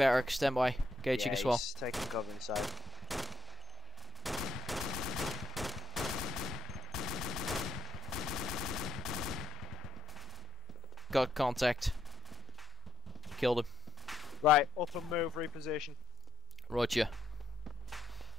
the barrack. Standby. Engaging yeah, as well. he's taking cover inside. Got contact. Killed him. Right, up and move, reposition. Roger.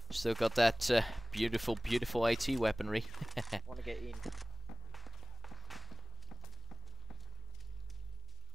Still got that uh, beautiful, beautiful AT weaponry. Wanna get in.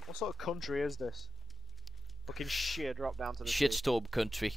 What sort of country is this? Fucking shit, drop down to the. Shitstorm country.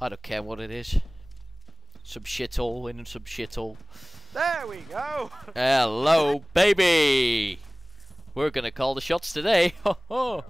I don't care what it is. Some shithole in some shithole. There we go! Hello, baby! We're gonna call the shots today. Ho ho!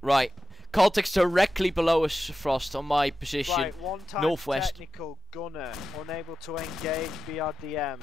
Right. Context directly below us, Frost, on my position. Right, one time northwest. technical gunner, unable to engage BRDM.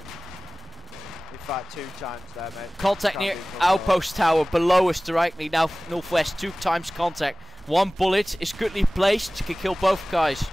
In fact, two times there, mate. Contact near do fuck all. outpost tower below us directly, now northwest. Two times contact. One bullet is goodly placed, can kill both guys.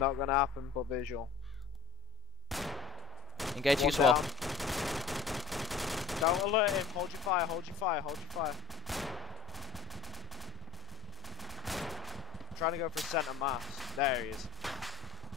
Not gonna happen, but visual. Engaging One as well. down. Don't alert him. Hold your fire. Hold your fire. Hold your fire. Trying to go for centre mass. There he is.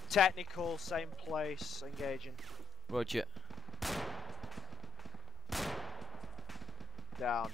Technical, same place, engaging. Roger. Down.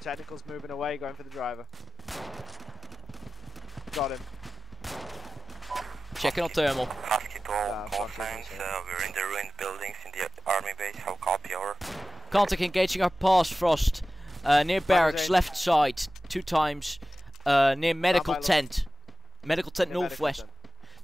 Technical's moving away, going for the driver. Got him. Checking on thermal. Husky to all Yeah, call signs. Uh, we're in the ruined buildings in the army base. How copy over? Contact engaging our pass, Frost. Uh, near barracks, left side, two times. Uh, near medical tent. Medical tent Near medical northwest.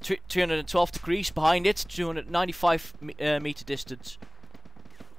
Three- 312 degrees behind it, 295 me- uh, meter distance.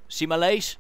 See my lays?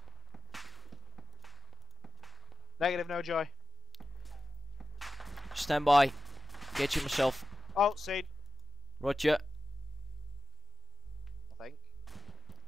Negative, no joy. Stand by. Get you myself. Oh, seen. Roger. I think.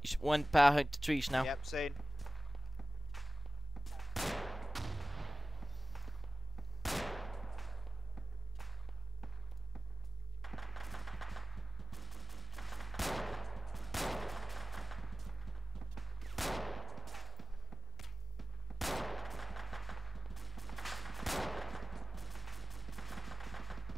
He's one behind the trees now. Yep, seen.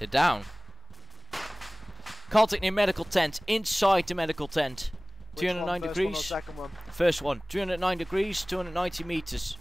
They're down. Contact near medical tent. Inside the medical tent. Which 209 one degrees. one? First one. 209 degrees, 290 meters.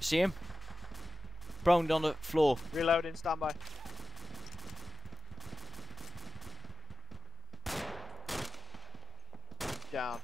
See him? Prone on the floor. Reloading, standby. Down.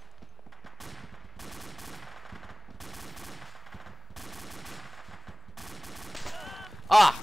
Ah!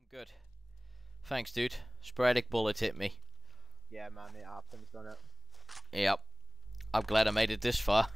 I'm good. Thanks, dude. Sporadic bullet hit me. Yeah, man, it happens, doesn't it? Yep. I'm glad I made it this far.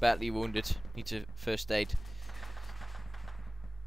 Badly wounded. Need to first aid.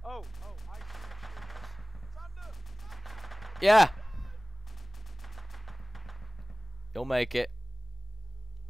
Oh, oh, I Yeah. You'll make it.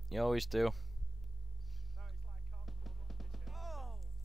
You always do.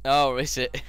Oh, is it?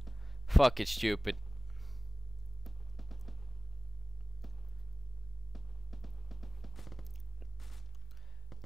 Fucking stupid.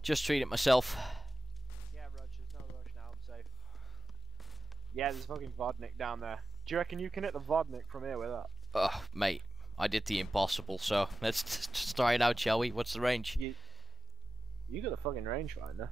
Just treat it myself. Yeah, Rog, there's no rush now, I'm safe. Yeah, there's fucking Vodnik down there. Do you reckon you can hit the Vodnik from here with that? Ugh, mate. I did the impossible, so let's just try it out, shall we? What's the range? You, you got a fucking rangefinder.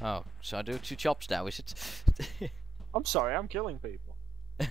Oh, so I do two chops now, is it? I'm sorry, I'm killing people.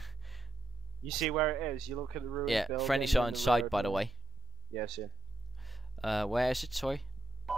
you see where it is? You look at the ruined yeah, building. friendly and on the site, road by the way. Yes, yeah. Uh, where is it? Sorry.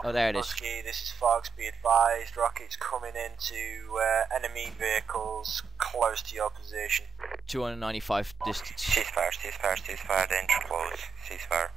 Oh, there it is. Husky, this is Fox. Be advised, rockets coming into uh, enemy vehicles close to your position. 295 distance. Ceasefire, ceasefire, ceasefire, danger close. Ceasefire.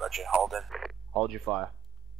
Roger, hold in. Hold your fire.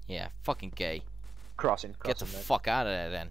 Yeah, fucking gay. Crossing, Get the mate. fuck out of there then.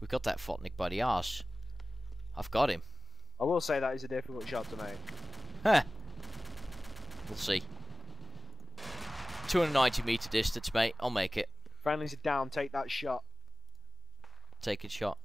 We got that Vodnik by the arse. I've got him. I will say that is a difficult shot to make. Huh. We'll see. 290 meter distance, mate. I'll make it. Friendlies are down, take that shot. Take Taking shot.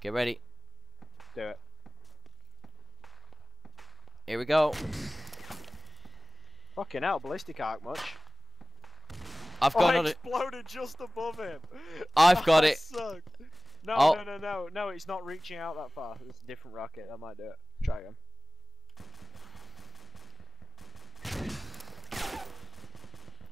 Get ready. Do it. Here we go. Fucking hell, ballistic arc much. I've oh, got it another. exploded just above him. I've got it. sucked. No, I'll- no, no, no, no, it's not reaching out that far. It's a different rocket. I might do it. Try again.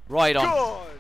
Right on. Good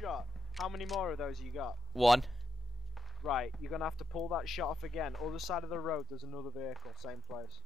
shot. How many more of those you got? One. Right, you're gonna have to pull that shot off again. Other side of the road, there's another vehicle, same place.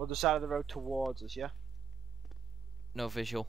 Other side of the road towards us, yeah? No visual.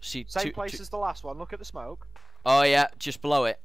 See, Same two- place two- as the last one. Look at the smoke. Oh yeah, just below it.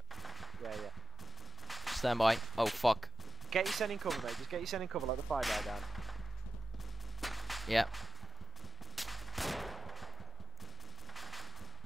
Yeah, yeah. Stand by. Oh fuck. Get your sending cover, mate. Just get your sending cover like the fire died down. Yeah.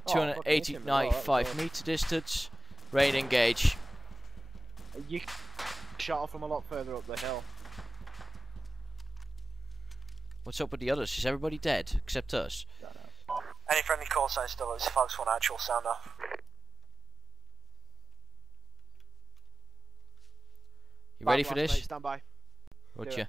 Oh, fucking hit 280, him as well, that was 95 good. meter distance. Rain engage. You shot off from a lot further up the hill. What's up with the others? Is everybody dead except us? Any friendly call signs still is Fox 1 actual sound off. You ready for this? Mate, stand by. Do Roger. it.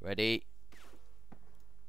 Ready.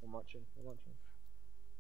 I'm watching. I'm watching.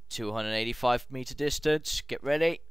285 meter distance. Get ready.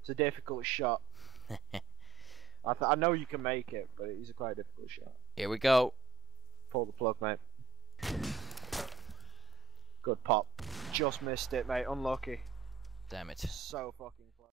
It's a difficult shot. I, th- I know you can make it, but it is a quite difficult shot. Here we go. Pull the plug, mate. Good pop. Just missed it, mate. Unlucky. Damn it. So fucking close.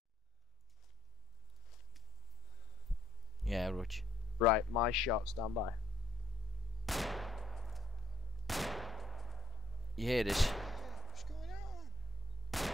Yeah, Roger. Right, my shot. Stand by. You hear this? What's going on?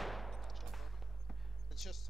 It's just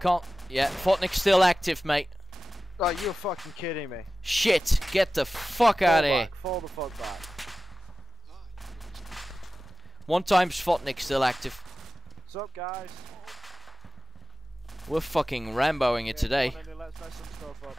Can't. Yeah, Vodnik's still active, mate. Oh, you're fucking kidding me. Shit! Get the fuck out of here. Fall the fuck back. One time Vodnik still active. What's up, guys? We're fucking Ramboing it Yeah, today. on, let's mess some stuff up.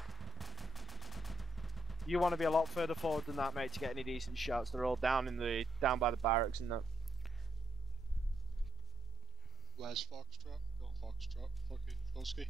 You want to be a lot further forward than that, mate, to get any decent shots. They're all down in the down by the barracks and that. Where's Foxtrot? Not Foxtrot. Fucking Husky.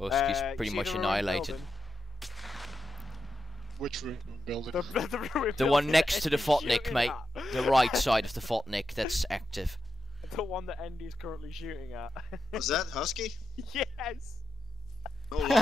Husky's Uh, pretty much annihilated. Which room building? The, the, ruined The one next to the Andy's Vodnik, mate. at. The right side of the Vodnik that's active. The one that Andy's currently shooting at. Was that Husky? yes. No longer.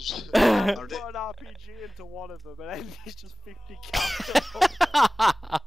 was. Are Put an RPG into one of them, and Andy's just 50 cal.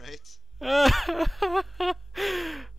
right.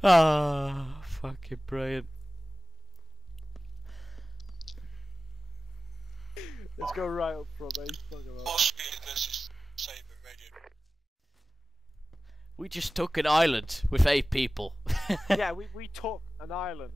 Ah, fucking brilliant. Let's go right up front, mate. Fuck 'em up. This is Saber Radio. We just took an island with eight people. yeah, we, we took an island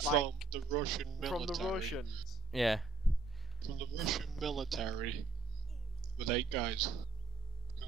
From the Russian military. from the Russians. yeah. From the Russian military. With eight guys.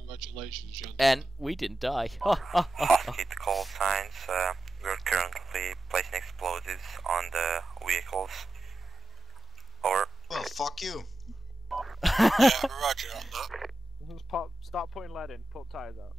Congratulations, John. And we didn't die. Husky to call signs. Uh, we're currently placing explosives on the vehicles. Over. Well, fuck you. yeah, roger on that. Just pop, start putting lead in. Put tires out.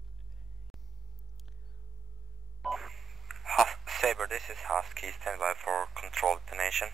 Hus- Saber, this is Husky. Stand by for control detonation.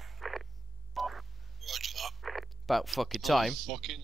Roger that. About fucking Oh, time. fucking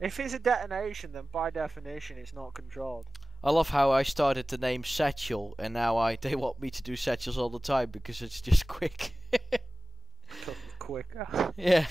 If it's a detonation, then by definition it's not controlled. I love how I started the name Satchel, and now I they want me to do satchels all the time because it's just quick. Quicker. yeah.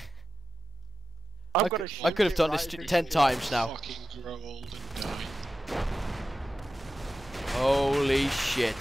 I'm I gonna could, I could have done right this ten times now. Fucking grow old and die. Holy shit.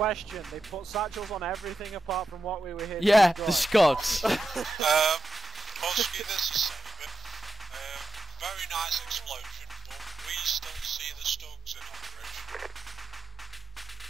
Question: They put satchels on everything apart from what we were here. Yeah, destroy. the Scots. Um, Husky, this is Saber. Um, very nice explosion, but we still see the Stugs in operation.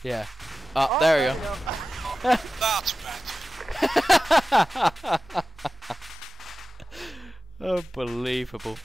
yeah. Ah, there you go. That's better. Unbelievable.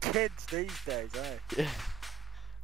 Kids these days, eh? Yeah.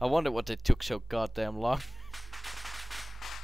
I wonder what they took so goddamn long.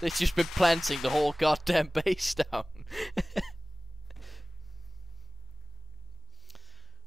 They've just been planting the whole goddamn base down.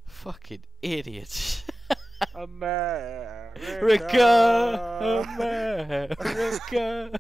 Fucking idiots. America. America, America.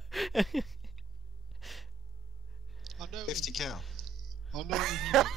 I know. 50 cal. I know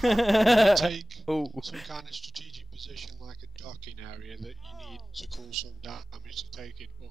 you know, take Ooh. some kind of strategic position like a docking area that you need to cause some damage to take it, but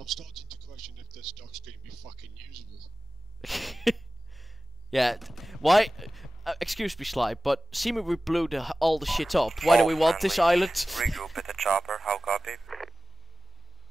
I'm starting to question if this dock's going to be fucking usable. yeah. Why? Uh, excuse me, Sly, but seeming we blew the, all the shit up. Why do we want this island? Regroup at the chopper. How copy?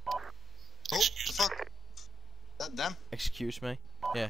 Oh, the fuck? That damn. Excuse me. Yeah.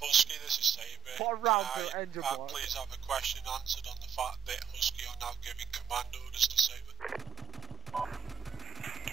Husky, this is Saber. Put round Can through I, engine uh, block. please have a question answered on the fact that Husky are now giving command orders to Saber.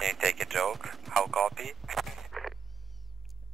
Can you take a joke? How copy?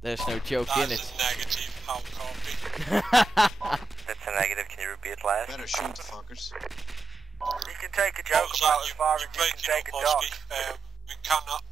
There's no joke in That's it. a negative. How copy? That's a negative. Can you repeat last? Better shoot, fuckers. You can take a joke Also, about you, as far as you're you can breaking take a up, dock. Husky. Um, we cannot.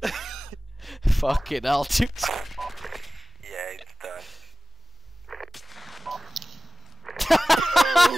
Over. Fucking hell, dude. Yeah, it's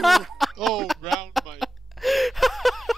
done. oh, round, mate.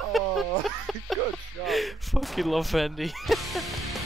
Oh, good shot. Fucking love Andy.